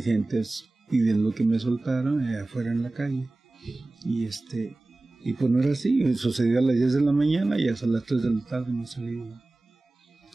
gente pidiendo que me soltaran eh, afuera en la calle. Y este y pues no era así. Sucedió a las 10 de la mañana y hasta las 3 de la tarde me salí.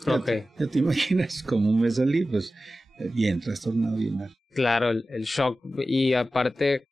Ya, ya te imaginas cómo me salí, pues eh, bien trastornado, bien mal. Claro, el, shock. Y aparte,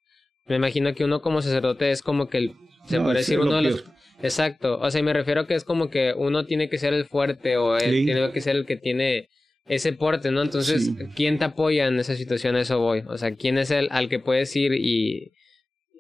me imagino que uno como sacerdote es como que el, se puede decir uno de los Exacto, o sea, me refiero a que es como que uno tiene que ser el fuerte o él tiene que ser el que tiene ese porte, ¿no? Entonces, ¿quién te apoya en esa situación? eso voy. O sea, ¿quién es el al que puedes ir y,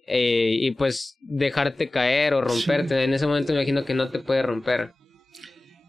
eh, y pues dejarte caer o romperte? En ese momento me imagino que no te puede romper.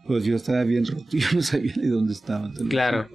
Pues yo estaba bien roto, yo no sabía ni dónde estaba. Claro.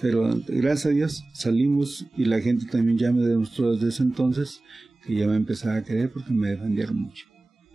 Pero gracias a Dios salimos y la gente también ya me demostró desde ese entonces que ya me empezaba a querer porque me defendieron mucho.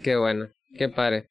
Qué bueno, qué padre.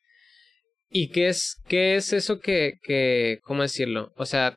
¿Y qué es, qué es eso que, que, cómo decirlo? O sea,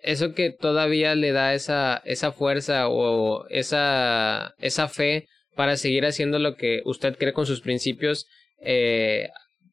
eso que todavía le da esa, esa fuerza o esa, esa fe para seguir haciendo lo que usted cree con sus principios, eh,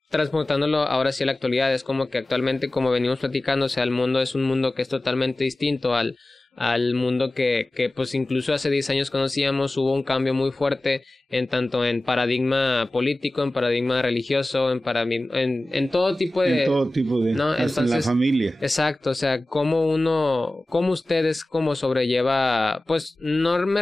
transportándolo ahora sí a la actualidad. Es como que actualmente, como venimos platicando, o sea, el mundo es un mundo que es totalmente distinto al, al mundo que, que pues incluso hace 10 años conocíamos, hubo un cambio muy fuerte en tanto en paradigma político, en paradigma religioso, en, para, en, en todo tipo de... En todo tipo de... ¿no? en la familia. Exacto, o sea, cómo uno, cómo ustedes como sobrelleva, pues no me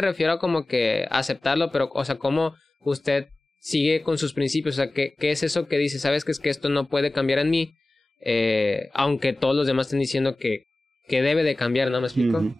refiero a como que aceptarlo, pero, o sea, cómo usted sigue con sus principios, o sea, ¿qué, qué es eso que dice? ¿Sabes que es que esto no puede cambiar en mí? Eh, aunque todos los demás estén diciendo que que debe de cambiar, ¿no me explico?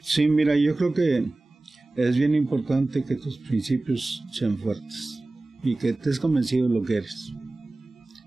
Sí, mira, yo creo que es bien importante que tus principios sean fuertes y que estés convencido de lo que eres.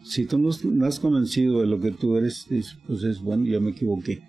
Si tú no, has convencido de lo que tú eres, pues es bueno, yo me equivoqué.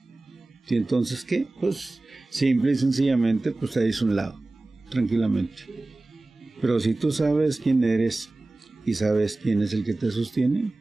Y entonces, ¿qué? Pues simple y sencillamente, pues ahí es un lado, tranquilamente. Pero si tú sabes quién eres y sabes quién es el que te sostiene,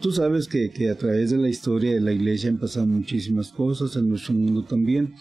Tú sabes que, que a través de la historia de la iglesia han pasado muchísimas cosas, en nuestro mundo también,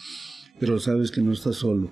pero sabes que no estás solo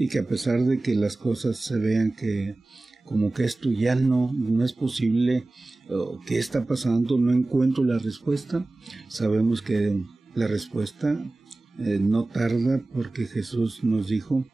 y que a pesar de que las cosas se vean que como que esto ya no, no es posible, o qué está pasando, no encuentro la respuesta, sabemos que la respuesta eh, no tarda porque Jesús nos dijo,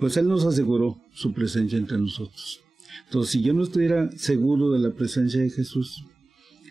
pues Él nos aseguró su presencia entre nosotros. Entonces, si yo no estuviera seguro de la presencia de Jesús,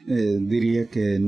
eh, diría que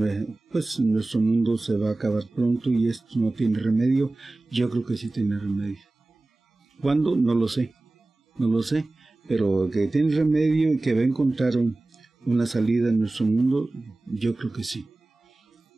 pues nuestro mundo se va a acabar pronto y esto no tiene remedio. Yo creo que sí tiene remedio. ¿Cuándo? No lo sé. No lo sé. Pero que tiene remedio y que va a encontrar una salida en nuestro mundo, yo creo que sí.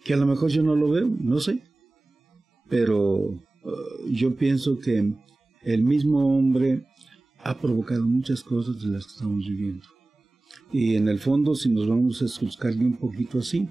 Que a lo mejor yo no lo veo, no sé. Pero uh, yo pienso que el mismo hombre ha provocado muchas cosas de las que estamos viviendo. Y en el fondo, si nos vamos a buscarle un poquito así,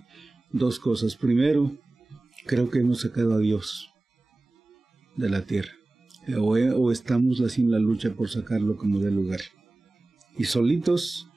dos cosas. Primero, creo que hemos sacado a Dios de la tierra. O, o estamos así en la lucha por sacarlo como de lugar. Y solitos,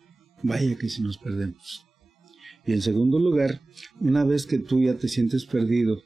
vaya que si nos perdemos. Y en segundo lugar, una vez que tú ya te sientes perdido,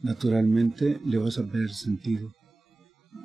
naturalmente le vas a perder sentido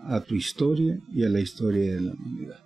a tu historia y a la historia de la humanidad.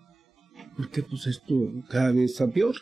Porque pues esto cada vez está peor.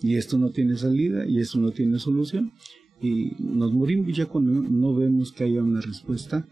Y esto no tiene salida y esto no tiene solución. Y nos morimos ya cuando no vemos que haya una respuesta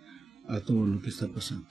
a todo lo que está pasando.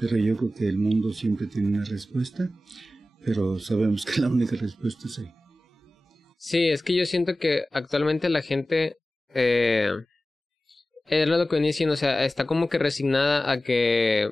Pero yo creo que el mundo siempre tiene una respuesta, pero sabemos que la única respuesta es ahí. Sí, es que yo siento que actualmente la gente eh, es lo que venía diciendo, o sea, está como que resignada a que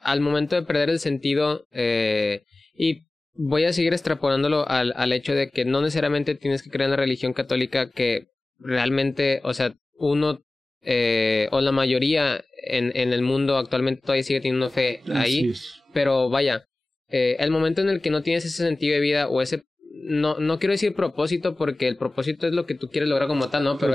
al momento de perder el sentido, eh, y voy a seguir extrapolándolo al, al hecho de que no necesariamente tienes que creer en la religión católica que realmente, o sea, uno eh, o la mayoría en, en el mundo actualmente todavía sigue teniendo fe ahí, pero vaya, eh, el momento en el que no tienes ese sentido de vida o ese no, no quiero decir propósito porque el propósito es lo que tú quieres lograr como tal, ¿no? Pero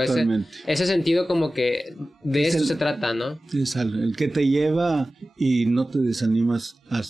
ese, ese sentido como que de eso se trata, ¿no? Es el que te lleva y no te desanimas a,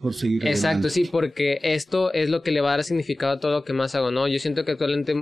por seguir. Exacto, sí, porque esto es lo que le va a dar significado a todo lo que más hago, ¿no? Yo siento que actualmente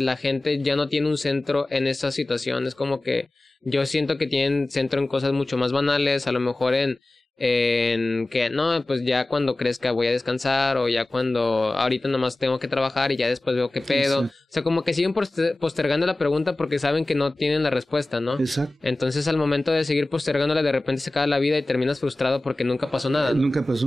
la gente ya no tiene un centro en esta situación, es como que yo siento que tienen centro en cosas mucho más banales, a lo mejor en en que no, pues ya cuando crezca voy a descansar o ya cuando ahorita nomás tengo que trabajar y ya después veo qué pedo. O sea, como que siguen postergando la pregunta porque saben que no tienen la respuesta, ¿no? Exacto. Entonces al momento de seguir postergándola de repente se acaba la vida y terminas frustrado porque nunca pasó nada. Nunca pasó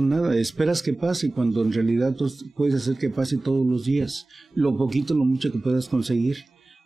nada. Esperas que pase cuando en realidad tú puedes hacer que pase todos los días. Lo poquito, lo mucho que puedas conseguir.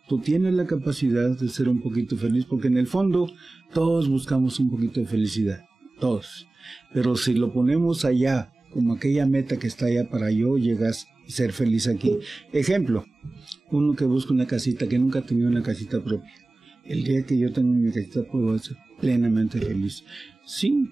Tú tienes la capacidad de ser un poquito feliz porque en el fondo todos buscamos un poquito de felicidad. Todos pero si lo ponemos allá, como aquella meta que está allá para yo llegas ser feliz aquí. Ejemplo, uno que busca una casita, que nunca ha tenido una casita propia. El día que yo tengo mi casita puedo ser plenamente feliz. Sí,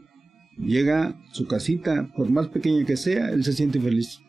llega su casita, por más pequeña que sea, él se siente feliz.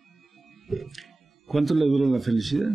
¿Cuánto le dura la felicidad?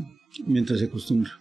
Mientras se acostumbra.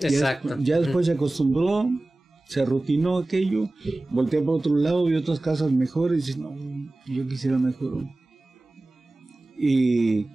Exacto. Ya, después se acostumbró, se rutinó aquello, voltea para otro lado y otras casas mejores y no, yo quisiera mejor. Y,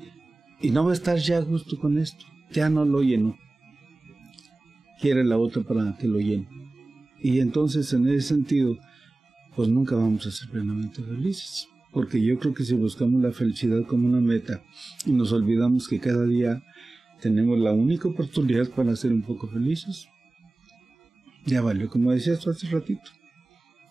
y no va a estar ya justo con esto, ya no lo llenó. Quiere la otra para que lo llene. Y entonces en ese sentido, pues nunca vamos a ser plenamente felices. Porque yo creo que si buscamos la felicidad como una meta y nos olvidamos que cada día tenemos la única oportunidad para ser un poco felices, ya valió, como decía esto hace ratito.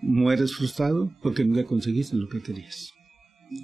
Mueres frustrado porque nunca conseguiste lo que querías.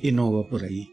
Y no va por ahí.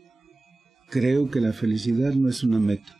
Creo que la felicidad no es una meta.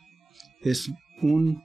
Es un...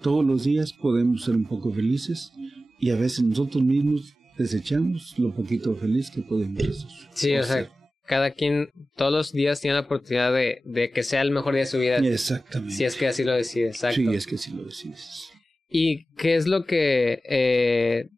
Todos los días podemos ser un poco felices y a veces nosotros mismos desechamos lo poquito feliz que podemos. Sí, o sea, cada quien todos los días tiene la oportunidad de, de, que sea el mejor día de su vida. Exactamente. Si es que así lo decides, exacto. Sí, es que así lo decides. ¿Y qué es lo que eh,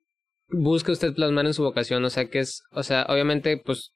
busca usted plasmar en su vocación? O sea, que es, o sea, obviamente, pues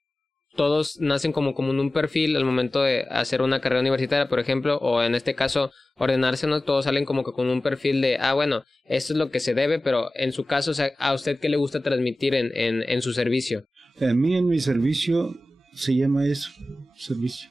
todos nacen como, como en un perfil al momento de hacer una carrera universitaria, por ejemplo, o en este caso, ordenarse, ¿no? Todos salen como que con un perfil de, ah, bueno, esto es lo que se debe, pero en su caso, o sea, ¿a usted qué le gusta transmitir en, en, en su servicio? A mí en mi servicio se llama eso, servicio.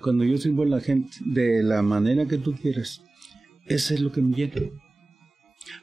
Cuando yo sirvo a la gente de la manera que tú quieras, eso es lo que me llena.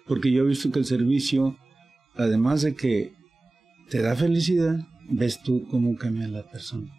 Porque yo he visto que el servicio, además de que te da felicidad, ves tú cómo cambia la persona.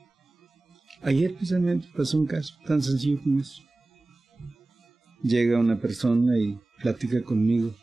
Ayer precisamente pasó un caso tan sencillo como eso. Llega una persona y platica conmigo.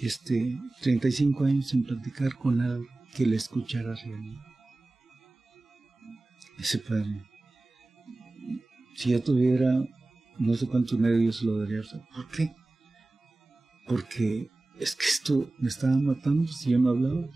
Este, 35 años sin platicar con alguien que le escuchara realmente. Ese padre, si yo tuviera no sé cuántos nervios lo daría. ¿Por qué? Porque es que esto me estaba matando si yo no hablaba.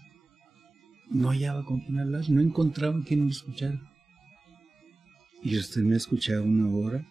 No hallaba con quién hablar, no encontraba quien me escuchara. Y usted me ha escuchado una hora.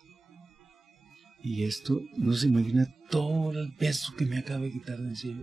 Y esto, no se imagina todo el peso que me acaba de quitar de encima.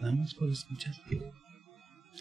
Nada más por escuchar.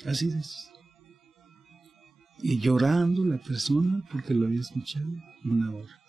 Así es. Y llorando la persona porque lo había escuchado una hora.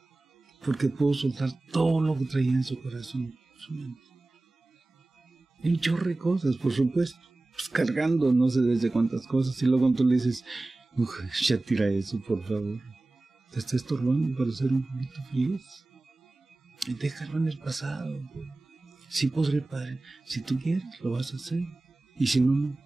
Porque pudo soltar todo lo que traía en su corazón, su mente. Un chorro cosas, por supuesto. Pues cargando no sé desde cuántas cosas. Y luego tú le dices, ya tira eso, por favor. Te está estorbando para ser un poquito feliz. Déjalo en el pasado. Sí podré, Padre. Si tú quieres, lo vas a hacer. Y si no, no.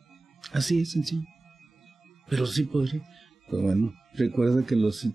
Así es sencillo. Pero sí podré. Pues bueno, recuerda que los,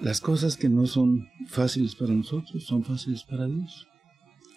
las cosas que no son fáciles para nosotros son fáciles para Dios.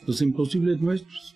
Los imposibles nuestros,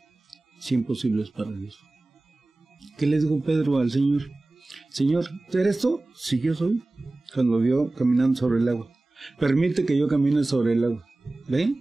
sí imposibles para Dios. ¿Qué le dijo Pedro al Señor? Señor, ¿eres tú? Sí, yo soy. Cuando vio caminando sobre el agua. Permite que yo camine sobre el agua. ¿Ve?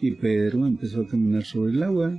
Y Pedro empezó a caminar sobre el agua.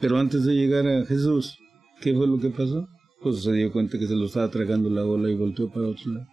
Pero antes de llegar a Jesús, ¿qué fue lo que pasó? Pues se dio cuenta que se lo estaba tragando la ola y volteó para otro lado.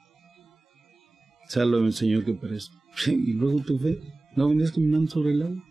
Sálvame, Señor, que parezco. y luego tu fe, ¿no venías caminando sobre el agua?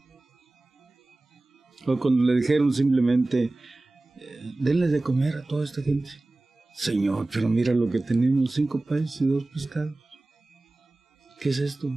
O cuando le dijeron simplemente, eh, denle de comer a toda esta gente. Señor, pero mira lo que tenemos, cinco panes y dos pescados. ¿Qué es esto?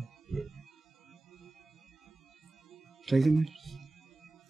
Tráiganmelos.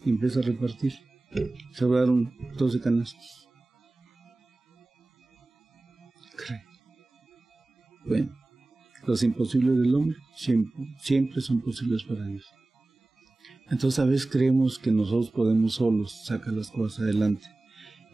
Y empieza a repartir. Se sobraron doce canastos. Cree. Bueno, los imposibles del hombre siempre, siempre son posibles para Dios. Entonces a veces creemos que nosotros podemos solos sacar las cosas adelante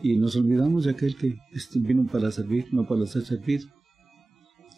y nos olvidamos de aquel que vino para servir, no para ser servido.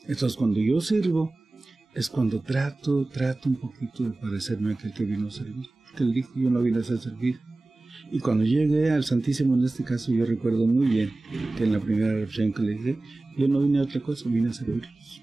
Entonces cuando yo sirvo es cuando trato, trato un poquito de parecerme a aquel que vino a servir, porque él dijo yo no vine a ser servido. Y cuando llegué al Santísimo en este caso yo recuerdo muy bien que en la primera reflexión que le dije, yo no vine a otra cosa, vine a servirlos.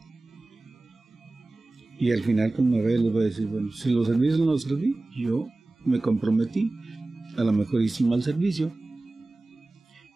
Y al final, como me ve, les voy a decir, bueno, si los servicios no los serví, yo me comprometí a lo mejor hice un mal servicio.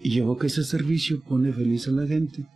Y yo veo que ese servicio pone feliz a la gente.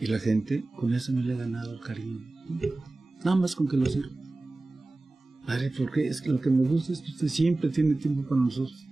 Y la gente con eso me le ha ganado el cariño. nada más con que lo sirva. Padre, porque es que lo que me gusta es que usted siempre tiene tiempo para nosotros.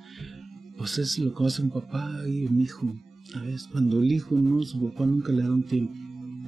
Pues es lo que hace un papá y un hijo. A ver, cuando el hijo no, su papá nunca le da un tiempo,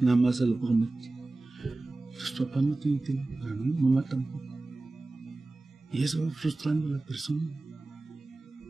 nada más se lo promete. Pues papá no tiene tiempo para mí, mamá tampoco. Y eso va frustrando a la persona.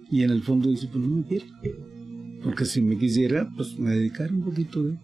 Y en el fondo dice, pues no me quiero. Porque si me quisiera, pues me dedicara un poquito de...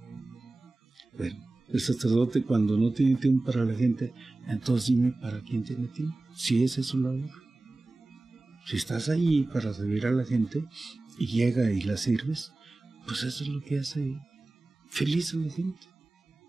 Bueno, el sacerdote cuando no tiene tiempo para la gente, entonces dime para quién tiene tiempo. Si es eso la labor. Si estás ahí para servir a la gente y llega y la sirves, pues eso es lo que hace feliz a la gente.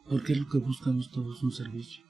Porque es lo que buscamos todos, un servicio.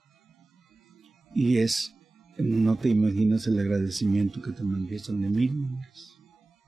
Y es, no te imaginas el agradecimiento que te manifiestan de mil maneras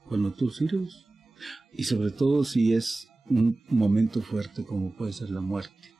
cuando tú sirves. Y sobre todo si es un momento fuerte como puede ser la muerte,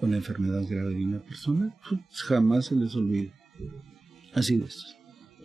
con la enfermedad grave de una persona, pues jamás se les olvida. Así es.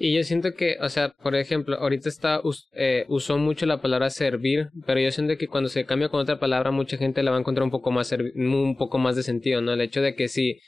Y yo siento que, o sea, por ejemplo, ahorita está eh, usó mucho la palabra servir, pero yo siento que cuando se cambia con otra palabra, mucha gente la va a encontrar un poco más un poco más de sentido, ¿no? El hecho de que sí,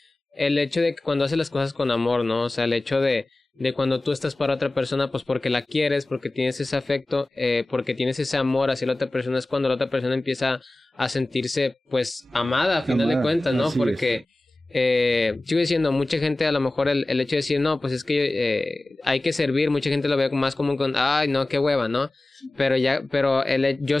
el hecho de que cuando hace las cosas con amor, ¿no? O sea, el hecho de de cuando tú estás para otra persona, pues porque la quieres, porque tienes ese afecto, eh, porque tienes ese amor hacia la otra persona, es cuando la otra persona empieza a sentirse, pues, amada, a final de cuentas, ¿no? Porque eh, sigo diciendo, mucha gente a lo mejor el, el hecho de decir, no, pues es que eh, hay que servir, mucha gente lo ve más como con, ay, no, qué hueva, ¿no? Pero ya, pero el, yo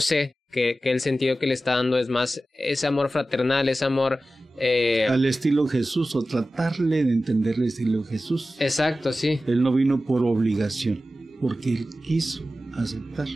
sé que, que el sentido que le está dando es más ese amor fraternal, ese amor... Eh, Al estilo Jesús, o tratarle de entender el estilo Jesús. Exacto, sí. Él no vino por obligación, porque él quiso aceptar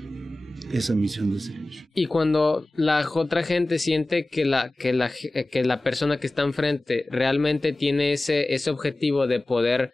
esa misión de servicio. Y cuando la otra gente siente que la, que la, que la persona que está enfrente realmente tiene ese, ese objetivo de poder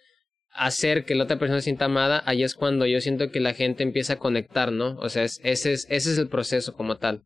hacer que la otra persona se sienta amada, ahí es cuando yo siento que la gente empieza a conectar, ¿no? O sea, ese, es, ese es el proceso como tal.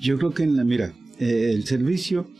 Yo creo que en la, mira, eh, el servicio,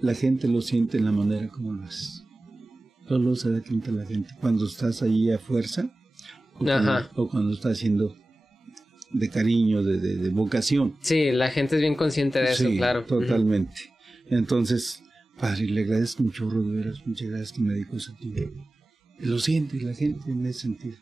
la gente lo siente en la manera como lo haces. Solo se da cuenta la gente cuando estás ahí a fuerza o, Cuando, o cuando estás haciendo de cariño, de, de, vocación. Sí, la gente es bien consciente de eso, claro. Totalmente. Entonces, padre, le agradezco un chorro de veras, muchas gracias que me dedico ese tiempo. Lo siente la gente en ese sentido.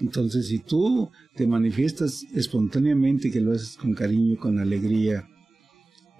Entonces, si tú te manifiestas espontáneamente, que lo haces con cariño, con alegría,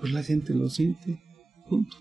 pues la gente lo siente. Punto.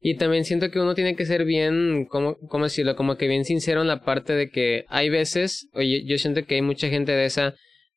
Y también siento que uno tiene que ser bien, ¿cómo, ¿cómo decirlo? Como que bien sincero en la parte de que hay veces, oye, yo siento que hay mucha gente de esa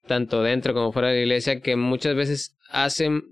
tanto dentro como fuera de la iglesia, que muchas veces hacen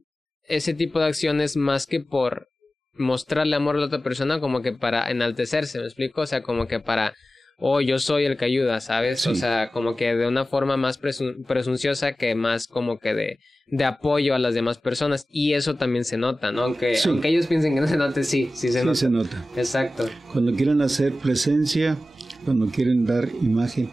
ese tipo de acciones más que por mostrarle amor a la otra persona, como que para enaltecerse, ¿me explico? O sea, como que para, oh, yo soy el que ayuda, ¿sabes? O sea, como que de una forma más presunciosa que más como que de, de apoyo a las demás personas. Y eso también se nota, ¿no? Aunque, aunque ellos piensen que no se note, sí, sí se nota. se nota. Exacto. Cuando quieren hacer presencia, cuando quieren dar imagen,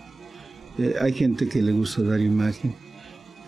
eh, hay gente que le gusta dar imagen,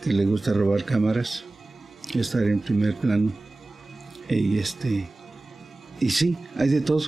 que le gusta robar cámaras, estar en primer plano. Y este y sí, hay de todo,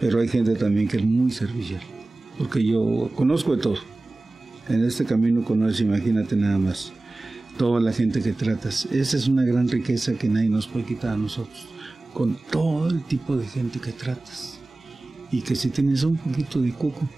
pero hay gente también que es muy servicial, porque yo conozco de todo. En este camino conoces, imagínate nada más, toda la gente que tratas. Esa es una gran riqueza que nadie nos puede quitar a nosotros, con todo el tipo de gente que tratas. Y que si tienes un poquito de coco,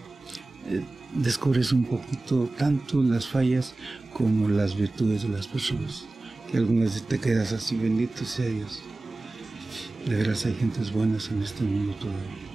eh, descubres un poquito tanto las fallas como las virtudes de las personas. Que algunas te quedas así, bendito sea Dios. De veras hay gentes buenas en este mundo todavía.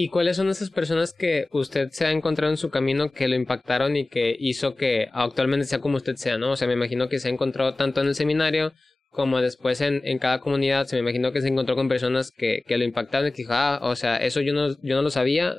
¿Y cuáles son esas personas que usted se ha encontrado en su camino que lo impactaron y que hizo que actualmente sea como usted sea, ¿no? O sea, me imagino que se ha encontrado tanto en el seminario como después en, en cada comunidad. Se me imagino que se encontró con personas que, que lo impactaron y que dijo, ah, o sea, eso yo no, yo no lo sabía,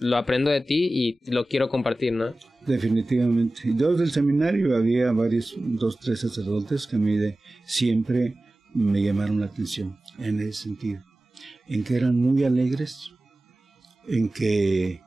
lo aprendo de ti y lo quiero compartir, ¿no? Definitivamente. Yo del seminario había varios, dos, tres sacerdotes que a mí de, siempre me llamaron la atención en ese sentido, en que eran muy alegres, en que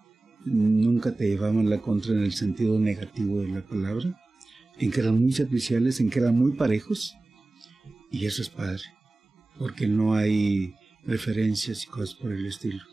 nunca te llevaban la contra en el sentido negativo de la palabra, en que eran muy serviciales, en que eran muy parejos, y eso es padre, porque no hay referencias y cosas por el estilo.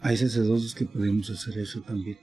Hay sacerdotes que podemos hacer eso también.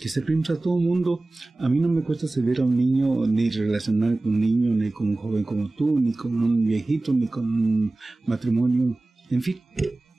Que servimos a todo mundo. A mí no me cuesta servir a un niño, ni relacionar con un niño, ni con un joven como tú, ni con un viejito, ni con un matrimonio, en fin.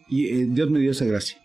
Y eh, Dios me dio esa gracia.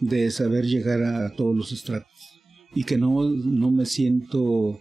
de saber llegar a, todos los estratos y que no, no me siento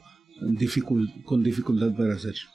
con dificultad para hacerlo.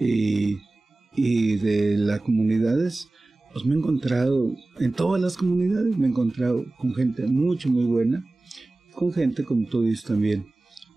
Y, y de las comunidades, pues me he encontrado, en todas las comunidades me he encontrado con gente mucho, muy buena, con gente como tú dices también,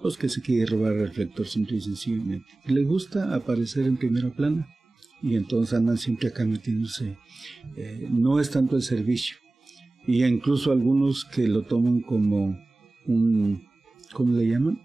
pues que se quiere robar el reflector simple y sencillamente. Le gusta aparecer en primera plana y entonces andan siempre acá metiéndose. Eh, no es tanto el servicio. Y incluso algunos que lo toman como un, ¿cómo le llaman?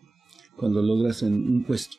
Cuando logras en un puesto.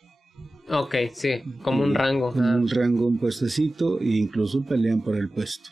Ok, sí, como un rango. Como un rango, un puestecito, e incluso pelean por el puesto.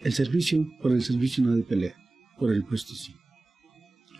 El servicio, por el servicio no de pelea, por el puesto sí.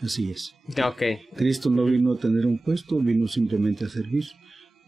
Así es. Ok. Cristo no vino a tener un puesto, vino simplemente a servir.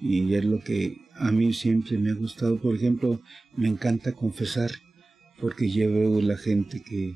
Y es lo que a mí siempre me ha gustado. Por ejemplo, me encanta confesar, porque ya veo la gente que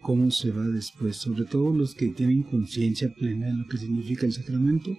cómo se va después, sobre todo los que tienen conciencia plena de lo que significa el sacramento,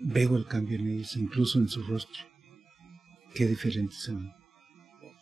veo el cambio en ellos, incluso en su rostro. Qué diferentes son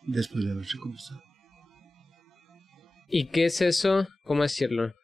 después de haberse confesado. ¿Y qué es eso? ¿Cómo decirlo?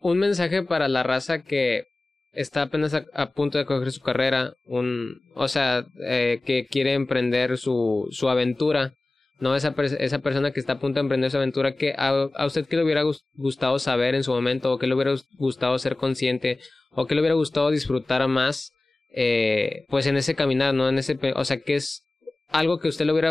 Un mensaje para la raza que está apenas a, punto de coger su carrera, un, o sea, eh, que quiere emprender su, su aventura, ¿no? Esa, esa persona que está a punto de emprender su aventura, que a, usted qué le hubiera gustado saber en su momento, o que le hubiera gustado ser consciente, o que le hubiera gustado disfrutar más, eh, pues en ese caminar, ¿no? En ese, o sea, que es algo que a usted le hubiera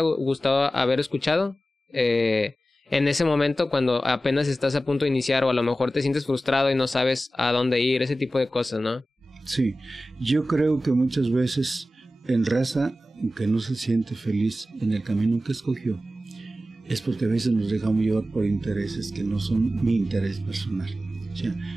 gustado haber escuchado, eh, en ese momento cuando apenas estás a punto de iniciar o a lo mejor te sientes frustrado y no sabes a dónde ir, ese tipo de cosas, ¿no? Sí, yo creo que muchas veces en raza que no se siente feliz en el camino que escogió, es porque a veces nos dejamos llevar por intereses que no son mi interés personal.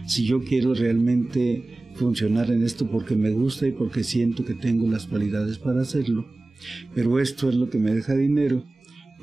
Si yo quiero realmente funcionar en esto porque me gusta y porque siento que tengo las cualidades para hacerlo, pero esto es lo que me deja dinero,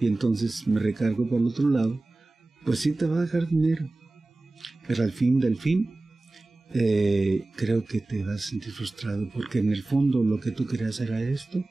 y entonces me recargo por el otro lado, pues sí te va a dejar dinero. Pero al fin del fin, eh, creo que te vas a sentir frustrado porque en el fondo lo que tú querías era esto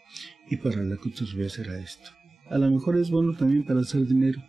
y para la que tú era esto. A lo mejor es bueno también para hacer dinero,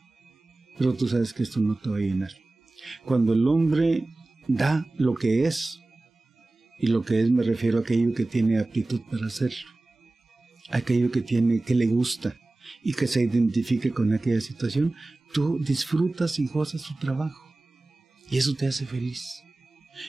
pero tú sabes que esto no te va a llenar. Cuando el hombre da lo que es, y lo que es me refiero a aquello que tiene aptitud para hacerlo, aquello que tiene, que le gusta, y que se identifique con aquella situación, tú disfrutas y gozas su trabajo. Y eso te hace feliz.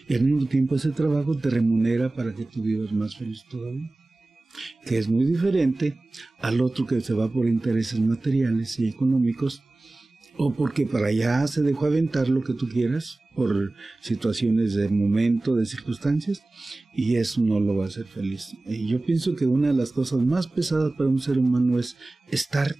Y al mismo tiempo ese trabajo te remunera para que tú vivas más feliz todavía. Que es muy diferente al otro que se va por intereses materiales y económicos o porque para allá se dejó aventar lo que tú quieras por situaciones de momento, de circunstancias, y eso no lo va a hacer feliz. Y yo pienso que una de las cosas más pesadas para un ser humano es estar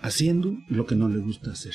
haciendo lo que no le gusta hacer.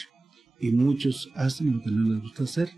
Y muchos hacen lo que no les gusta hacer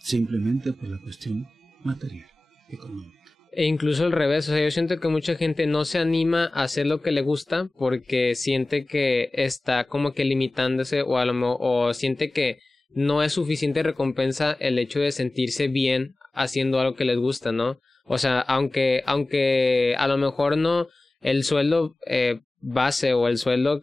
simplemente por la cuestión material, económica. E incluso al revés, o sea, yo siento que mucha gente no se anima a hacer lo que le gusta porque siente que está como que limitándose o a lo o siente que no es suficiente recompensa el hecho de sentirse bien haciendo algo que les gusta, ¿no? O sea, aunque, aunque a lo mejor no el sueldo eh, base o el sueldo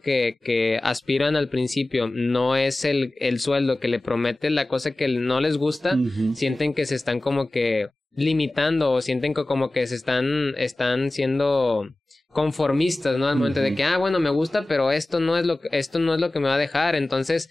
que, que aspiran al principio no es el, el sueldo que le promete la cosa que no les gusta, sienten que se están como que limitando o sienten que como que se están, están siendo conformistas, ¿no? Al momento de que, ah, bueno, me gusta, pero esto no es lo que, esto no es lo que me va a dejar, entonces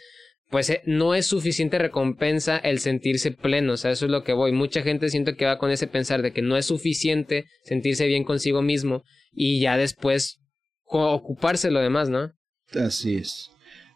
pues eh, no es suficiente recompensa el sentirse pleno, o sea, eso es lo que voy. Mucha gente siento que va con ese pensar de que no es suficiente sentirse bien consigo mismo y ya después ocuparse lo demás, ¿no? Así es.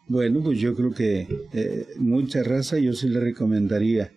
Bueno, pues yo creo que eh, mucha raza yo sí le recomendaría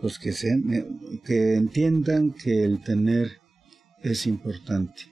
pues que sean, eh, que entiendan que el tener es importante,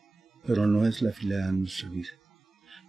pero no es la fila de nuestra vida.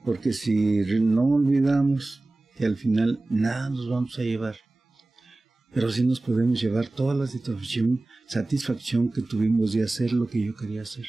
Porque si no olvidamos que al final nada nos vamos a llevar. Pero sí nos podemos llevar toda la satisfacción, satisfacción que tuvimos de hacer lo que yo quería hacer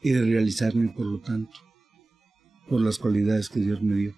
y de realizarme por lo tanto, por las cualidades que Dios me dio.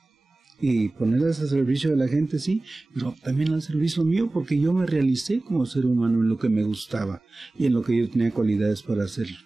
Y ponerlas al servicio de la gente, sí, pero también al servicio mío, porque yo me realicé como ser humano en lo que me gustaba y en lo que yo tenía cualidades para hacerlo.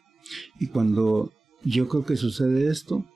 Y cuando yo creo que sucede esto,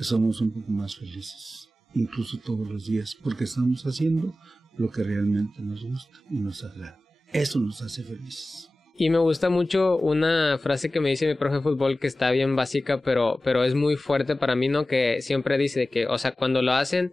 somos un poco más felices incluso todos los días, porque estamos haciendo lo que realmente nos gusta y nos agrada. Eso nos hace felices. Y me gusta mucho una frase que me dice mi profe de fútbol que está bien básica, pero, pero es muy fuerte para mí, ¿no? Que siempre dice que, o sea, cuando lo hacen,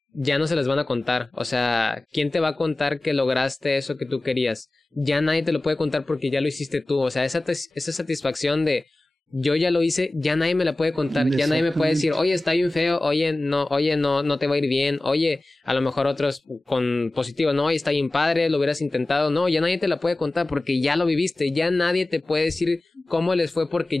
ya no se les van a contar. O sea, ¿quién te va a contar que lograste eso que tú querías? Ya nadie te lo puede contar porque ya lo hiciste tú. O sea, esa, esa satisfacción de, yo ya lo hice, ya nadie me la puede contar, ya nadie me puede decir, oye, está bien feo, oye, no, oye, no, no te va a ir bien, oye, a lo mejor otros con positivo, no, oye, está bien padre, lo hubieras intentado, no, ya nadie te la puede contar porque ya lo viviste, ya nadie te puede decir cómo les fue porque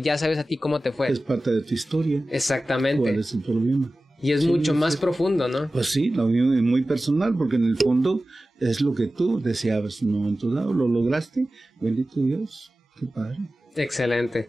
ya sabes a ti cómo te fue. Es parte de tu historia. Exactamente. ¿Cuál es el problema? Y es mucho más profundo, ¿no? Pues sí, lo mío es muy personal, porque en el fondo es lo que tú deseabas en un momento dado, lo lograste, bendito Dios, qué padre. Excelente.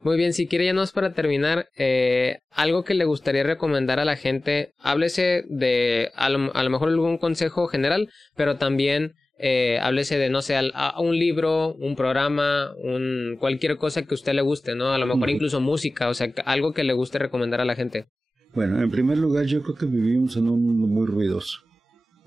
Muy bien, si quiere ya nos para terminar, eh, algo que le gustaría recomendar a la gente, háblese de a lo, mejor algún consejo general, pero también eh, háblese de, no sé, a, un libro, un programa, un, cualquier cosa que a usted le guste, ¿no? A lo mejor incluso música, o sea, algo que le guste recomendar a la gente. Bueno, en primer lugar yo creo que vivimos en un mundo muy ruidoso,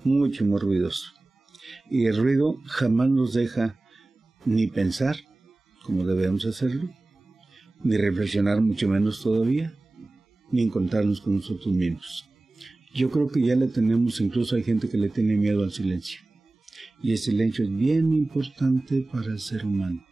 mucho, muy ruidoso. Y el ruido jamás nos deja ni pensar como debemos hacerlo, ni reflexionar mucho menos todavía, ni encontrarnos con nosotros mismos. Yo creo que ya le tenemos, incluso hay gente que le tiene miedo al silencio. Y el silencio es bien importante para el ser humano.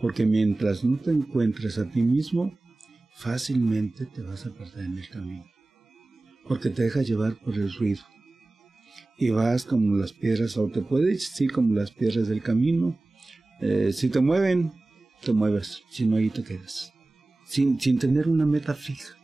Porque mientras no te encuentres a ti mismo, fácilmente te vas a perder en el camino. Porque te dejas llevar por el ruido. Y vas como las piedras, o te puedes ir como las piedras del camino, eh, si te mueven, te mueves, si no ahí te quedas. Sin, sin tener una meta fija.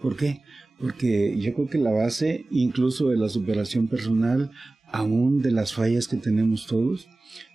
¿Por qué? Porque yo creo que la base, incluso de la superación personal, aún de las fallas que tenemos todos,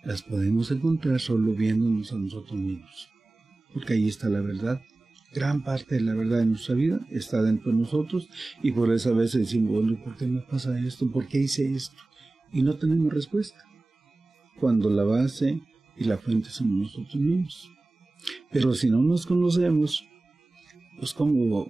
las podemos encontrar solo viéndonos a nosotros mismos. Porque ahí está la verdad. Gran parte de la verdad de nuestra vida está dentro de nosotros y por eso a veces decimos, bueno, ¿por qué me pasa esto? ¿Por qué hice esto? Y no tenemos respuesta. Cuando la base y la fuente somos nosotros mismos. Pero si no nos conocemos, pues ¿cómo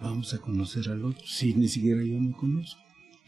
vamos a conocer al otro si ni siquiera yo me conozco?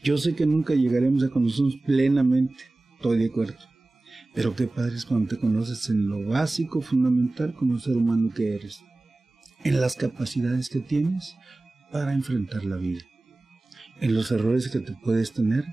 Yo sé que nunca llegaremos a conocernos plenamente, estoy de acuerdo. Pero qué padre es cuando te conoces en lo básico, fundamental como ser humano que eres, en las capacidades que tienes para enfrentar la vida, en los errores que te puedes tener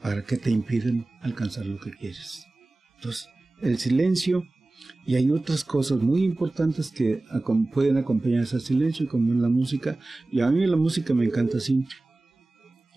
para que te impiden alcanzar lo que quieres. Entonces, el silencio y hay otras cosas muy importantes que pueden acompañar ese silencio, como en la música. Y a mí la música me encanta siempre.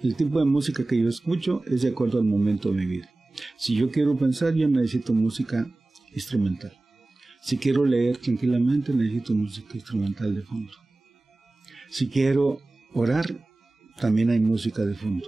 El tipo de música que yo escucho es de acuerdo al momento de mi vida. Si yo quiero pensar, yo necesito música instrumental. Si quiero leer tranquilamente, necesito música instrumental de fondo. Si quiero orar, también hay música de fondo.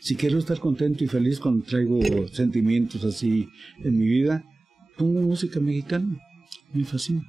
Si quiero estar contento y feliz cuando traigo sentimientos así en mi vida, pongo música mexicana. Me fascina.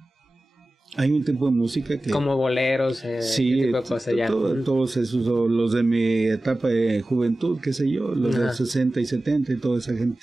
Hay un tipo de música que... Como boleros, eh, sí, tipo de todos esos, los de mi etapa de juventud, qué sé yo, los de 60 y 70 y toda esa gente.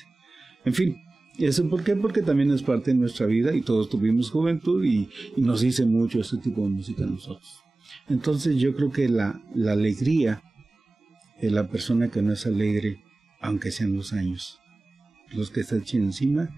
En fin, ¿eso por qué? Porque también es parte de nuestra vida y todos tuvimos juventud y, nos dice mucho ese tipo de música a nosotros. Entonces yo creo que la, la alegría la persona que no es alegre, aunque sean los años, los que están encima,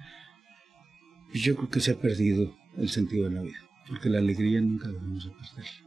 yo creo que se ha perdido el sentido de la vida, porque la alegría nunca debemos de perderla.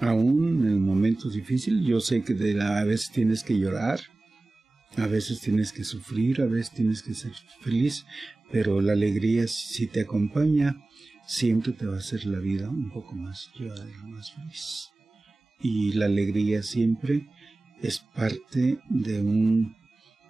Aún en momentos difíciles, yo sé que a veces tienes que llorar, a veces tienes que sufrir, a veces tienes que ser feliz, pero la alegría si te acompaña, siempre te va a hacer la vida un poco más llevadera, más feliz. Y la alegría siempre es parte de, un,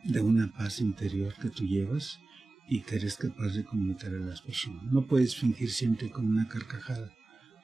de una paz interior que tú llevas y que eres capaz de comunicar a las personas. No puedes fingir siempre con una carcajada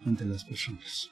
ante las personas.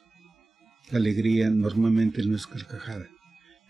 La alegría normalmente no es carcajada,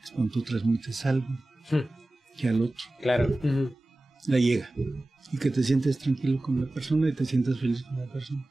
es cuando tú transmites algo hmm. que al otro claro. la llega y que te sientes tranquilo con la persona y te sientes feliz con la persona.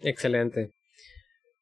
Excelente.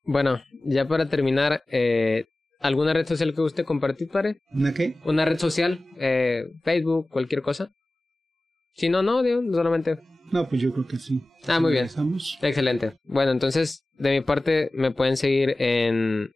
Bueno, ya para terminar, eh, ¿Alguna red social que usted compartir, pare? ¿Una qué? Una red social, eh, Facebook, cualquier cosa. Si no, no, digo, solamente. No, pues yo creo que sí. Ah, muy bien. Excelente. Bueno, entonces, de mi parte, me pueden seguir en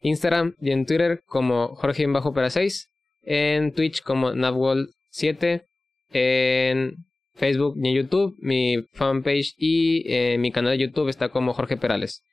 Instagram y en Twitter como Jorge Bajo para 6. en Twitch como Navwall7, en Facebook y en YouTube, mi fanpage y eh, mi canal de YouTube está como Jorge Perales.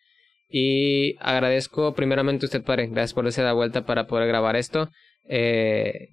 Y agradezco primeramente a usted, padre, gracias por darse la vuelta para poder grabar esto. Eh,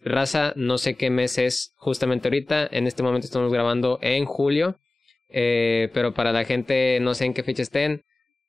raza, no sé qué mes es justamente ahorita, en este momento estamos grabando en julio, eh, pero para la gente no sé en qué fecha estén,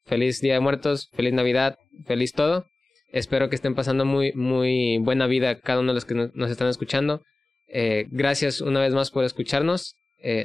feliz Día de Muertos, feliz Navidad, feliz todo. Espero que estén pasando muy, muy buena vida cada uno de los que nos están escuchando. Eh, gracias una vez más por escucharnos.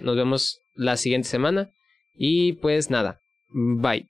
Nos vemos la siguiente semana. Y pues nada, bye.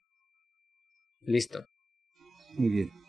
Listo. Muy bien.